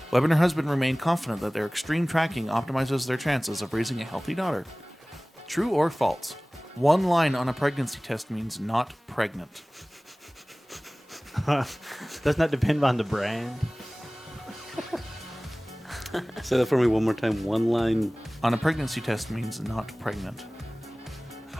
Webb and her husband remain confident that their extreme tracking optimizes their chances of raising a healthy daughter. True or false? One line on a pregnancy test means not pregnant. Doesn't that depend on the brand? Say that for me one more time. One line. On a pregnancy test means not pregnant.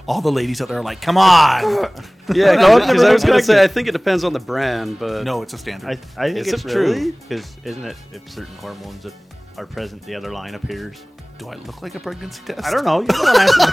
All the ladies out there are like, come on! Yeah, No, I've because never I was been going to say. I think it depends on the brand, but no, it's a standard. I, I think Is it's it true really? because isn't it if certain hormones that are present, the other line appears. Do I look like a pregnancy test? I don't know. You're the one asking the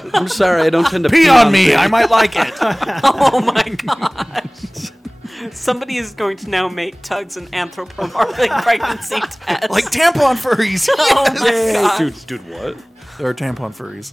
questions. I'm sorry, I don't tend to Pee on me. I might like it. Oh my gosh. Somebody is going to now make Tux an anthropomorphic pregnancy test. like tampon furries. oh my gosh. Dude, dude, what? There are tampon furries.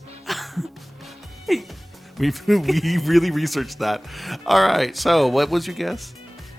we we really researched that. All right. So, what was your guess?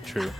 True.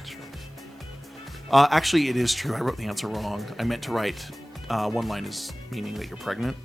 Uh, actually, it is true. I wrote the answer wrong. I meant to write uh, one line is meaning that you're pregnant.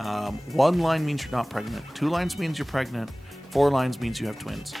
Um, one line means you're not pregnant. Two lines means you're pregnant. Four lines means you have twins.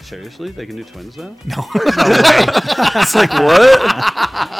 Seriously? They can do twins now? No. It's like, what?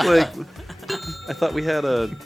like, I thought we had a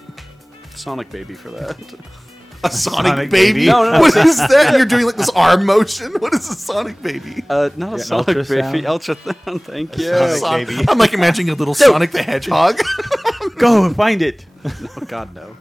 Sonic baby for that. a Sonic, Sonic baby. baby? No, no, no. What is that? You're doing like this arm motion. What is a Sonic baby? Uh, not a Yeah, Sonic ultrasound. baby. Ultrasound, thank you. Sonic Son- baby. I'm like imagining a little Sonic the Hedgehog. Go and find it. Oh, God, no.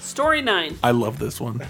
Story nine. I love this one.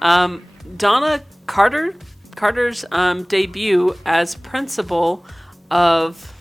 Donna Carter Carter's um, debut as principal of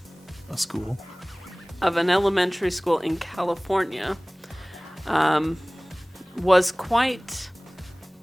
A school. of an elementary school in California um, was quite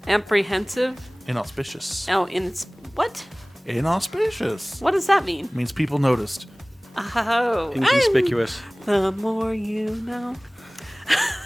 apprehensive. Inauspicious. Oh, in what? Inauspicious. What does that mean? Means people noticed. Oh, Inconspicuous. The more you know.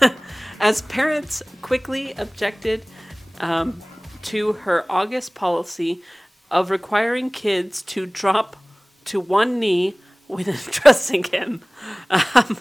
As parents quickly objected um, to her August policy of requiring kids to drop to one knee when addressing him. Um,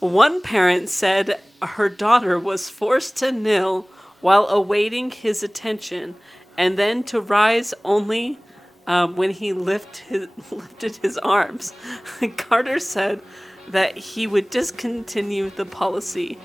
one parent said her daughter was forced to kneel while awaiting his attention and then to rise only um, when he lift his, lifted his arms. Carter said that he would discontinue the policy.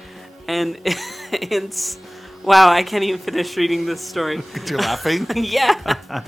And it's wow, I can't even finish reading this story. You're laughing. yeah.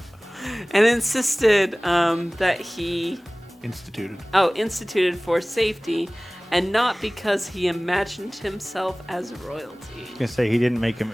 and insisted um, that he Instituted. oh instituted for safety and not because he imagined himself as royalty. I was gonna say he didn't make him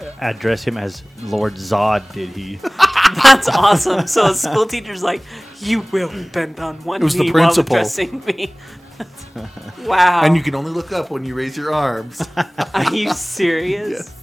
uh, address him as Lord Zod, did he? That's awesome. So a school teacher's like, "You will bend on one It was the knee while principal. addressing me." wow. And you can only look up when you raise your arms. Are you serious? Yes.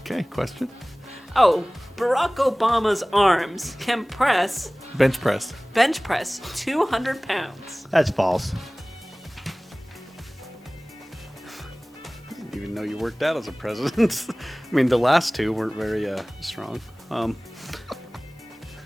okay, question. Oh, Barack Obama's arms can press Bench press. bench press 200 pounds. That's false. Even know you worked out as a president. I mean, the last two weren't very uh, strong. Um,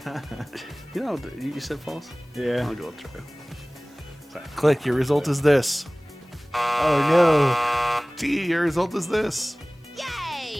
you know, you said false? Yeah. I'll go true. Click. Your result is this. Oh no. T. Your result is this.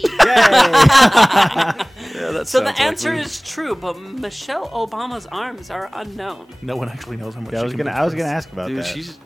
Yeah, that So the answer me. is true, but Michelle Obama's arms are unknown. No one actually knows how much. no! Yeah, I was gonna. I was gonna ask about Dude, that. she's.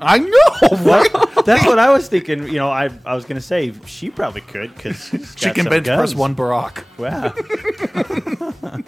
I know. What? That's what I was thinking. You know, I I was gonna say she probably could because she can bench press one Barack. Wow.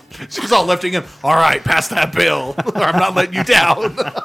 She's all lifting him. All right, pass that bill, or I'm not letting you down. all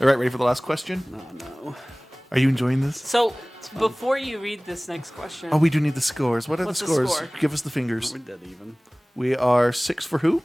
right, ready for the last question? Oh, no. Are you enjoying this? So before you read this next question, Oh, we do need the scores. What are What's the the scores? score? Give us the fingers. We're dead even. We are six for who?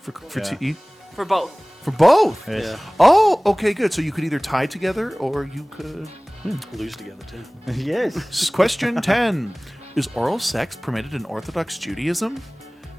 For for Yeah. T- for both. for both. Yeah. Oh, okay, good. So you could either tie together or you could. Hmm. Lose together, too. yes. S- Question 10 Is oral sex permitted in Orthodox Judaism?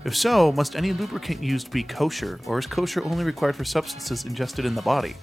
If so, must any lubricant used be kosher, or is kosher only required for substances ingested in the body?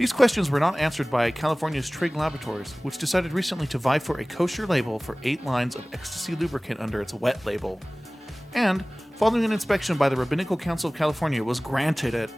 These questions were not answered by California's Trigg Laboratories, which decided recently to vie for a kosher label for eight lines of ecstasy lubricant under its wet label. And, following an inspection by the Rabbinical Council of California, was granted it.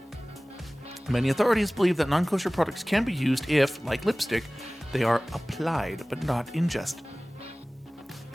Many authorities believe that non kosher products can be used if, like lipstick, they are applied but not ingested.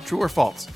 True or false?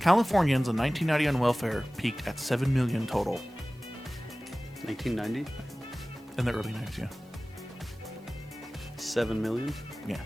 Californians on 1990 on welfare peaked at 7 million total 1990, in the early 90s, yeah. 7 million. Yeah.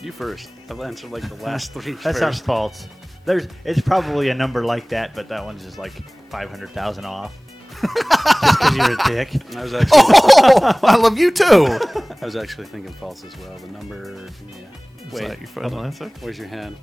You first. I've answered like the last three That sounds false. There's. It's probably a number like that, but that one's just like five hundred thousand off. just because you're a dick. And I was actually, Oh, I love you too! I was actually thinking false as well. The number, yeah. Is Wait, that your final answer? Where's your hand?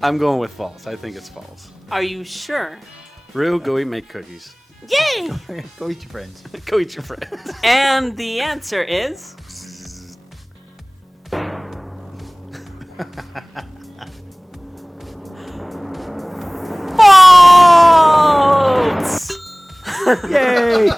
I'm going with false. I think it's false. Are you sure? Rue, go eat make cookies. Yay! Go eat your friends. Go eat your friends. And the answer is. False! Yay!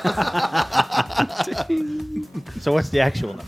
so what's the actual number?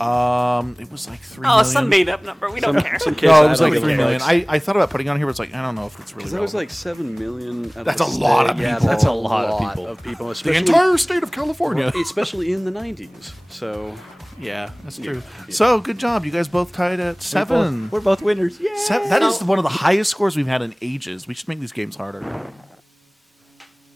Um, it was like three Oh, million. some made up number. We don't Some, care. some kids No, it was like a three little million. flex. I, I thought about putting it on here, but it's like I don't know if it's really. Because there was like seven million. out That's the a lot of state. Yeah, people. that's a That's a lot of people. of people, the entire state of California. especially in the '90s. So yeah, that's true. Yeah. So good job, you guys both tied at seven. We're both winners. Yeah. Seven. That is one of the highest scores we've had in ages. We should make these games harder.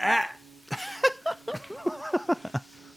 Ah.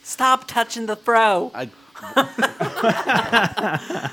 Stop touching the throw. I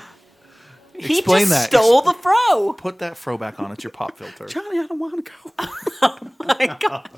He Explain just that. stole the fro. Put that fro back on. It's your pop filter. Johnny, I don't want to go. Oh my God.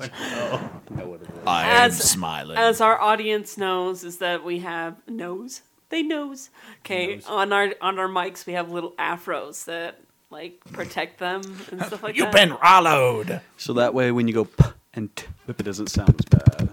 know what it is. I As- smiling. As our audience knows, is that we have nose. They knows. Okay, on our on our mics we have little afros that like protect them and stuff like that. You've been followed. So that way, when you go p and t, it doesn't sound as bad.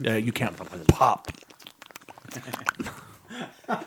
Yeah, you can't pop.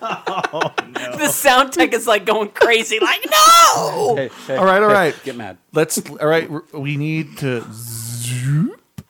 Oh, the sound tech is like going crazy, like no. Hey, hey, All right, all hey, right. Get mad. Let's. All right, we need to. zoop.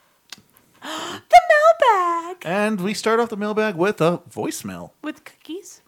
The mailbag And we start off the mailbag with a voicemail. with cookies.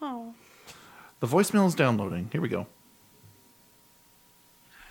Oh, The voicemail is downloading. Here we go.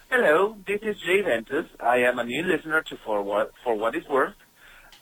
Hello, this is Jay Ventus. I am a new listener to For What, For what It's Worth,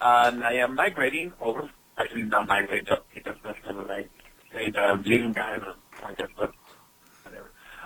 and I am migrating over, actually not migrating, just because that's kind of like, the leaving guys or whatever.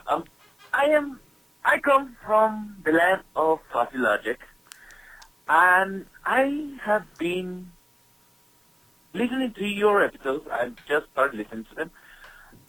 Um, I am, I come from the land of fuzzy logic, and I have been listening to your episodes. I just started listening to them,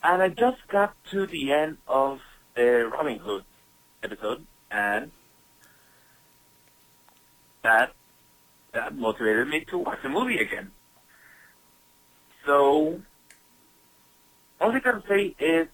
and I just got to the end of the Robin Hood episode, and that that motivated me to watch the movie again. So, all I can say is,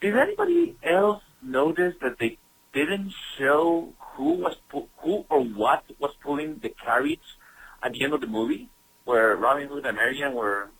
did anybody else notice that they didn't show who was pu- who or what was pulling the carriage at the end of the movie, where Robin Hood and Marian were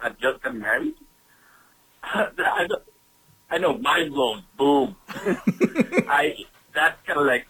had just gotten married? I, I know, mind blown. Boom. I that's kind of like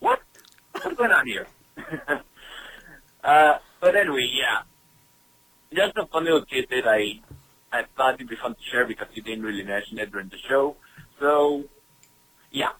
what? What's going on here? uh, but anyway, yeah, just a fun little tidbit. I I thought it'd be fun to share because you didn't really mention it during the show. So yeah,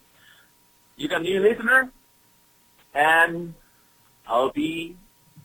you got a new listener, and I'll be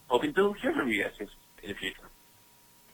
hoping to hear from you guys in the future.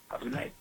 Have a good night.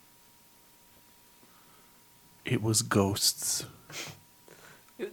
It was ghosts.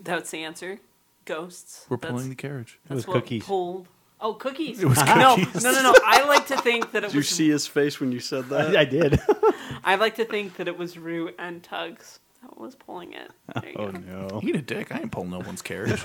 that's the answer. Ghosts. We're That's- pulling the carriage. It was that's what cookies. Pulled. Oh, cookies. It was no, cookies. no, no, no. I like to think that it Did you see his face when you said that? I did. I like to think that it was Rue and Tux that was pulling it. There you oh go. no. Eat a dick. I ain't pulling no one's carriage.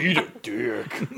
Eat a dick.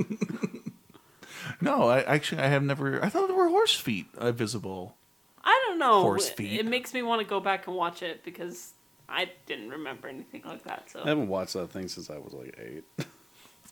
no, I actually I have never. I thought there were horse feet uh, visible. I don't know. Horse It- feet. It makes me want to go back and watch it because I didn't remember anything like that. So I haven't watched that thing since I was like eight.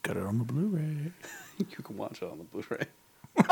Got it on the Blu-ray. you can watch it on the Blu-ray. all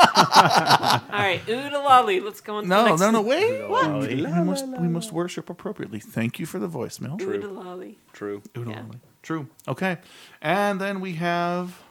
right, Ooda Lolly. Let's go on. to the No, next no, no. Wait. What? We must we must worship appropriately. Thank you for the voicemail. Ooda Lolly. True. Oodle Yeah. Lolly. True. Okay. And then we have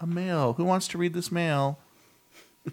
a mail. Who wants to read this mail?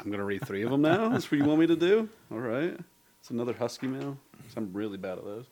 I'm gonna read three of them now. That's what you want me to do? All right. It's another husky mail. 'cause I'm really bad at those.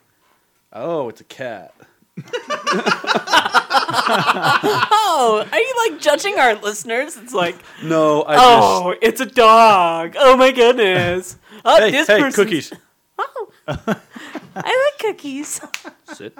Oh, it's a cat. Oh, are you like judging our listeners? It's like, No, I oh, it's a dog. Oh my goodness. Oh. Hey, this hey, person's- cookies. Oh, I like cookies. Sit.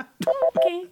Okay.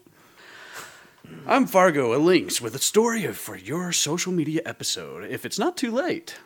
I'm Fargo, a Lynx, with a story of for your social media episode. If it's not too late.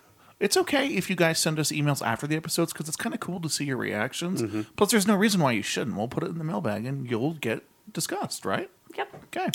It's okay if you guys send us emails after the episodes because it's kind of cool to see your reactions. Mm-hmm. Plus, there's no reason why you shouldn't. We'll put it in the mailbag and you'll get discussed, right? Yep. Okay.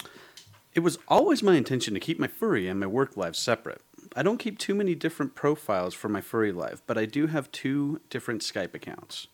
It was always my intention to keep my furry and my work lives separate. I don't keep too many different profiles for my furry life, but I do have two different Skype accounts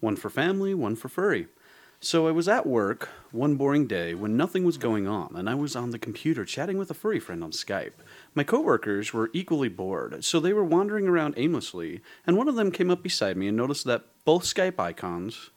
one for family, one for furry. So I was at work one boring day when nothing was going on, and I was on the computer chatting with a furry friend on Skype. My coworkers were equally bored, so they were wandering around aimlessly, and one of them came up beside me and noticed that both Skype icons,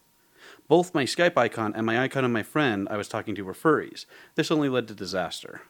both my Skype icon and my icon of my friend I was talking to were furries. This only led to disaster.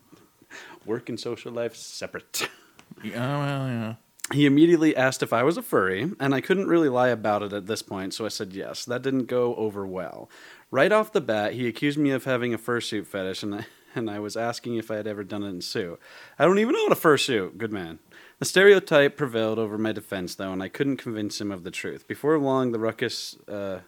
Work and social life separate. Yeah, well, yeah. He immediately asked if I was a furry, and I couldn't really lie about it at this point, so I said yes. That didn't go over well. Right off the bat, he accused me of having a fursuit fetish, and I, and I was asking if I had ever done it in suit. I don't even own a fursuit. Good man. The stereotype prevailed over my defense, though, and I couldn't convince him of the truth. Before long, the ruckus, uh,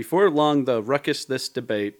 before long, the ruckus this debate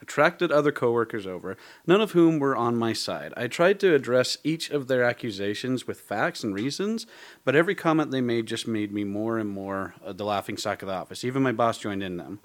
attracted other coworkers over, none of whom were on my side. I tried to address each of their accusations with facts and reasons, but every comment they made just made me more and more uh, the laughing stock of the office. Even my boss joined in them.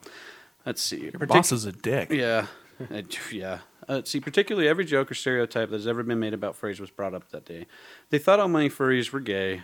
Let's see. Your boss is a dick. Yeah. Uh, yeah. Uh, see, particularly every joke or stereotype that has ever been made about furries was brought up that day. They thought all my furries were gay.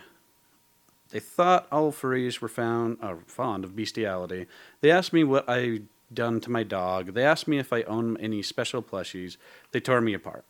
They thought all furries were found uh, fond of bestiality. They asked me what I done to my dog. They asked me if I own any special plushies. They tore me apart.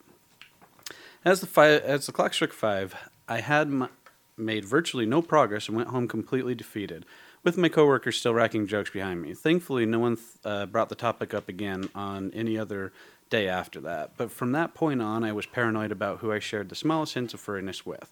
As the fi- as the clock struck five, I had m- made virtually no progress and went home completely defeated, with my coworkers still racking jokes behind me. Thankfully, no one th- uh, brought the topic up again on any other day after that. But from that point on, I was paranoid about who I shared the smallest hints of furriness with.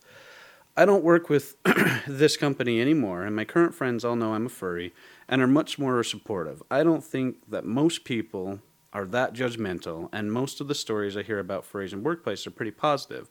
I don't work with this company anymore, and my current friends all know I'm a furry and are much more supportive. I don't think that most people are that judgmental, and most of the stories I hear about furries in workplace are pretty positive.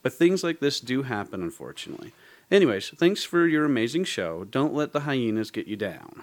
But things like this do happen, unfortunately. Anyways, thanks for your amazing show. Don't let the hyenas get you down.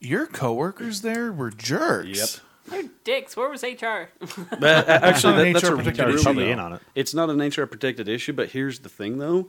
Your coworkers there were jerks. They're dicks. Where was HR? But uh, actually, Not that, that's HR a protected issue, probably in on it. It's not an HR protected issue, but here's the thing, though.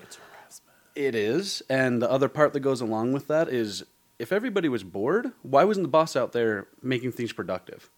It is, and the other part that goes along with that is, if everybody was bored, why wasn't the boss out there making things productive?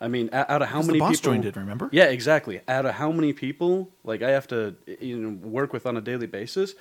I mean, o- out of how 'Cause the many boss people? joined it, remember? Yeah, exactly. Out of how many people, like I have to, you know, work with on a daily basis.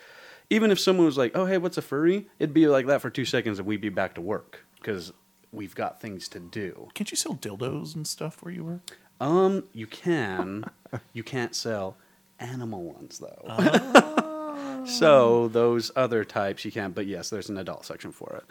Even if someone was like, "Oh, hey, what's a furry?" It'd be like that for two seconds, and we'd be back to work because we've got things to do. Can't you sell dildos and stuff where you work? Um, you can. you can't sell animal ones though. so those other types you can't. But yes, there's an adult section for it.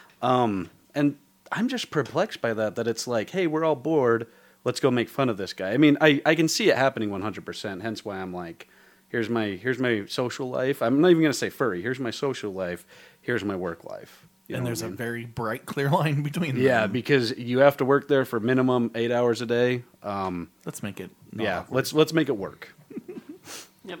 Um, and I'm just perplexed by that. That it's like, hey, we're all bored. Let's go make fun of this guy. I mean, I, I can see it happening 100%. Hence why I'm like, here's my here's my social life. I'm not even gonna say furry. Here's my social life. Here's my work life. You and there's I a mean? very bright, clear line between them. yeah, because you have to work there for minimum eight hours a day. Um, let's make it. yeah, awkward. let's let's make it work. yep.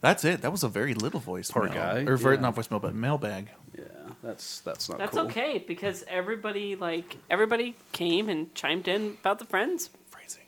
That's it. That was a very little voice. Poor guy, or very, yeah. not voicemail, but mailbag. Yeah, that's that's not That's cool. okay because everybody like everybody came and chimed in about the friends. Phrasing.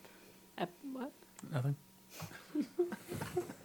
Ep- what? Nothing.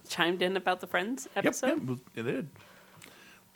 Chimed in about the friends Yep, episode. yep, it did.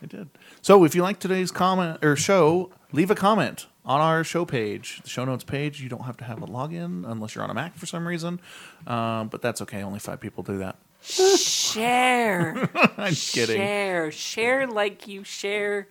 It did. So if you like today's comment or show, leave a comment on our show page, the show notes page. You don't have to have a login unless you're on a Mac for some reason, um, but that's okay. Only five people do that. Share, I'm kidding. share, share like you share.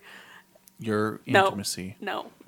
Your No. intimacy. No,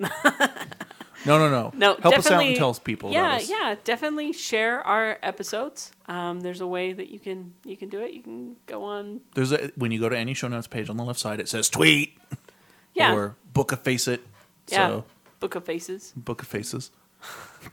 No, no, no. no. Help us out definitely- and tell people. Yeah, about us. yeah. Definitely share our episodes. Um, there's a way that you can you can do it. You can go on. There's a when you go to any show notes page on the left side, it says tweet Yeah, or book a face it. yeah. So Book of Faces. book of faces.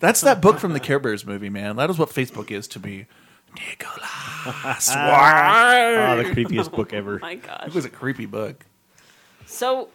That's that book from the Care Bears movie, man. That is what Facebook is to me. Nicholas. Oh, the creepiest book ever. My gosh. It was a creepy book. So,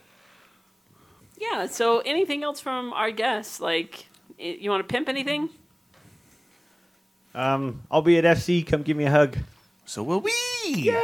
yeah. So, anything else from our guests? Like, you want to pimp anything? Um, I'll be at FC. Come give me a hug. So will we.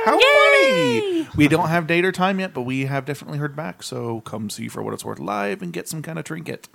How funny! We don't have date or time yet, but we have definitely heard back. So come see for what it's worth live and get some kind of trinket.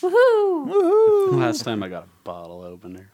Woohoo! Woohoo! Last time I got a bottle opener.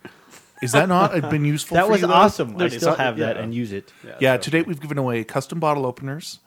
Is that not been useful? That for was you, though? awesome. I There's still so- have that yeah. and use it. Yeah, so- to date we've given away custom bottle openers,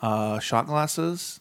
uh, shot glasses,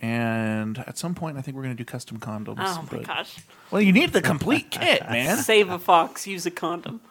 and at some point I think we're going to do custom condoms. Oh my but- gosh! Well, you need the complete kit, man. Save a fox, use a condom.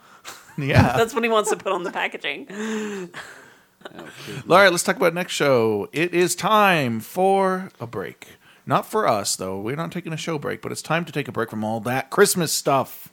Yeah. That's what he wants to put on the packaging. All right, let's talk about next show. It is time for a break. Not for us, though. We're not taking a show break, but it's time to take a break from all that Christmas stuff.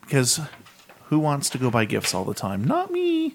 Because who wants to go buy gifts all the time? Not me.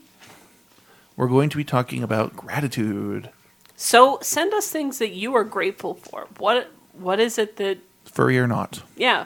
We're going to be talking about gratitude. So send us things that you are grateful for. What what is it that Furry or not. yeah,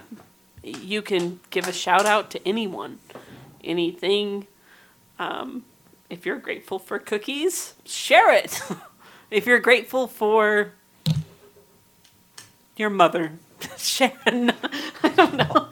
you can give a shout out to anyone, anything. Um, if you're grateful for cookies, share it. if you're grateful for your mother, Sharon, I don't know.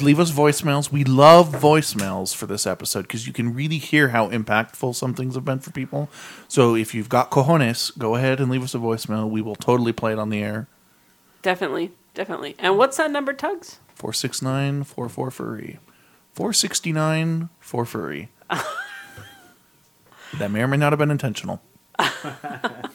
Leave us voicemails. We love voicemails for this episode because you can really hear how impactful some things have been for people. So if you've got cojones, go ahead and leave us a voicemail. We will totally play it on the air. Definitely, definitely. And what's that number, Tux? 469 44 furry. 469 4 furry. that may or may not have been intentional. that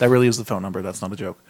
really is the phone number. That's not a joke.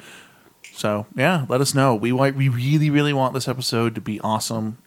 So, yeah, let us know. We want, we really, really want this episode to be awesome.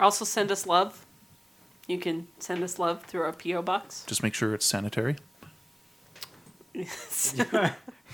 Also, send us love. You can send us love through our PO box. Just make sure it's sanitary.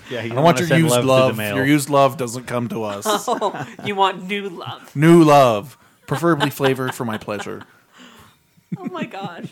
Yeah, you I don't want your used through love. the mail. Your used love doesn't come to us. oh, you want new love? New love, preferably flavored for my pleasure. Oh my gosh!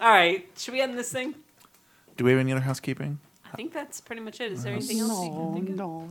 All right, should we end this thing? Do we have any other housekeeping? I think that's pretty much it. Is there uh, anything else you can think of? no,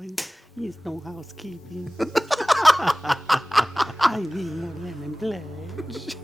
it's no housekeeping. I need more lemon pledge.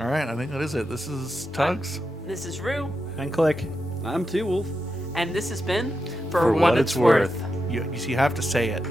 All right, I think that is it. This is Tux. This is Rue, And click. I'm T Wolf. and this has been For, For What, What It's It's Worth. You, you, see, you have to say it.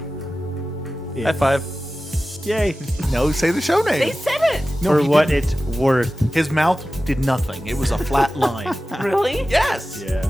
High five. Yay. No, say the show name. They said it! No, For he what didn't. it's worth. His mouth did nothing. It was a flat line. Really? yes. Yeah.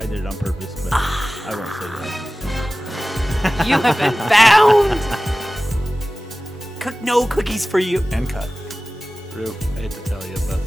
I did it on purpose, but I won't say that. You have been found. Cook no cookies for you. And cut. Rue, I hate to tell you, but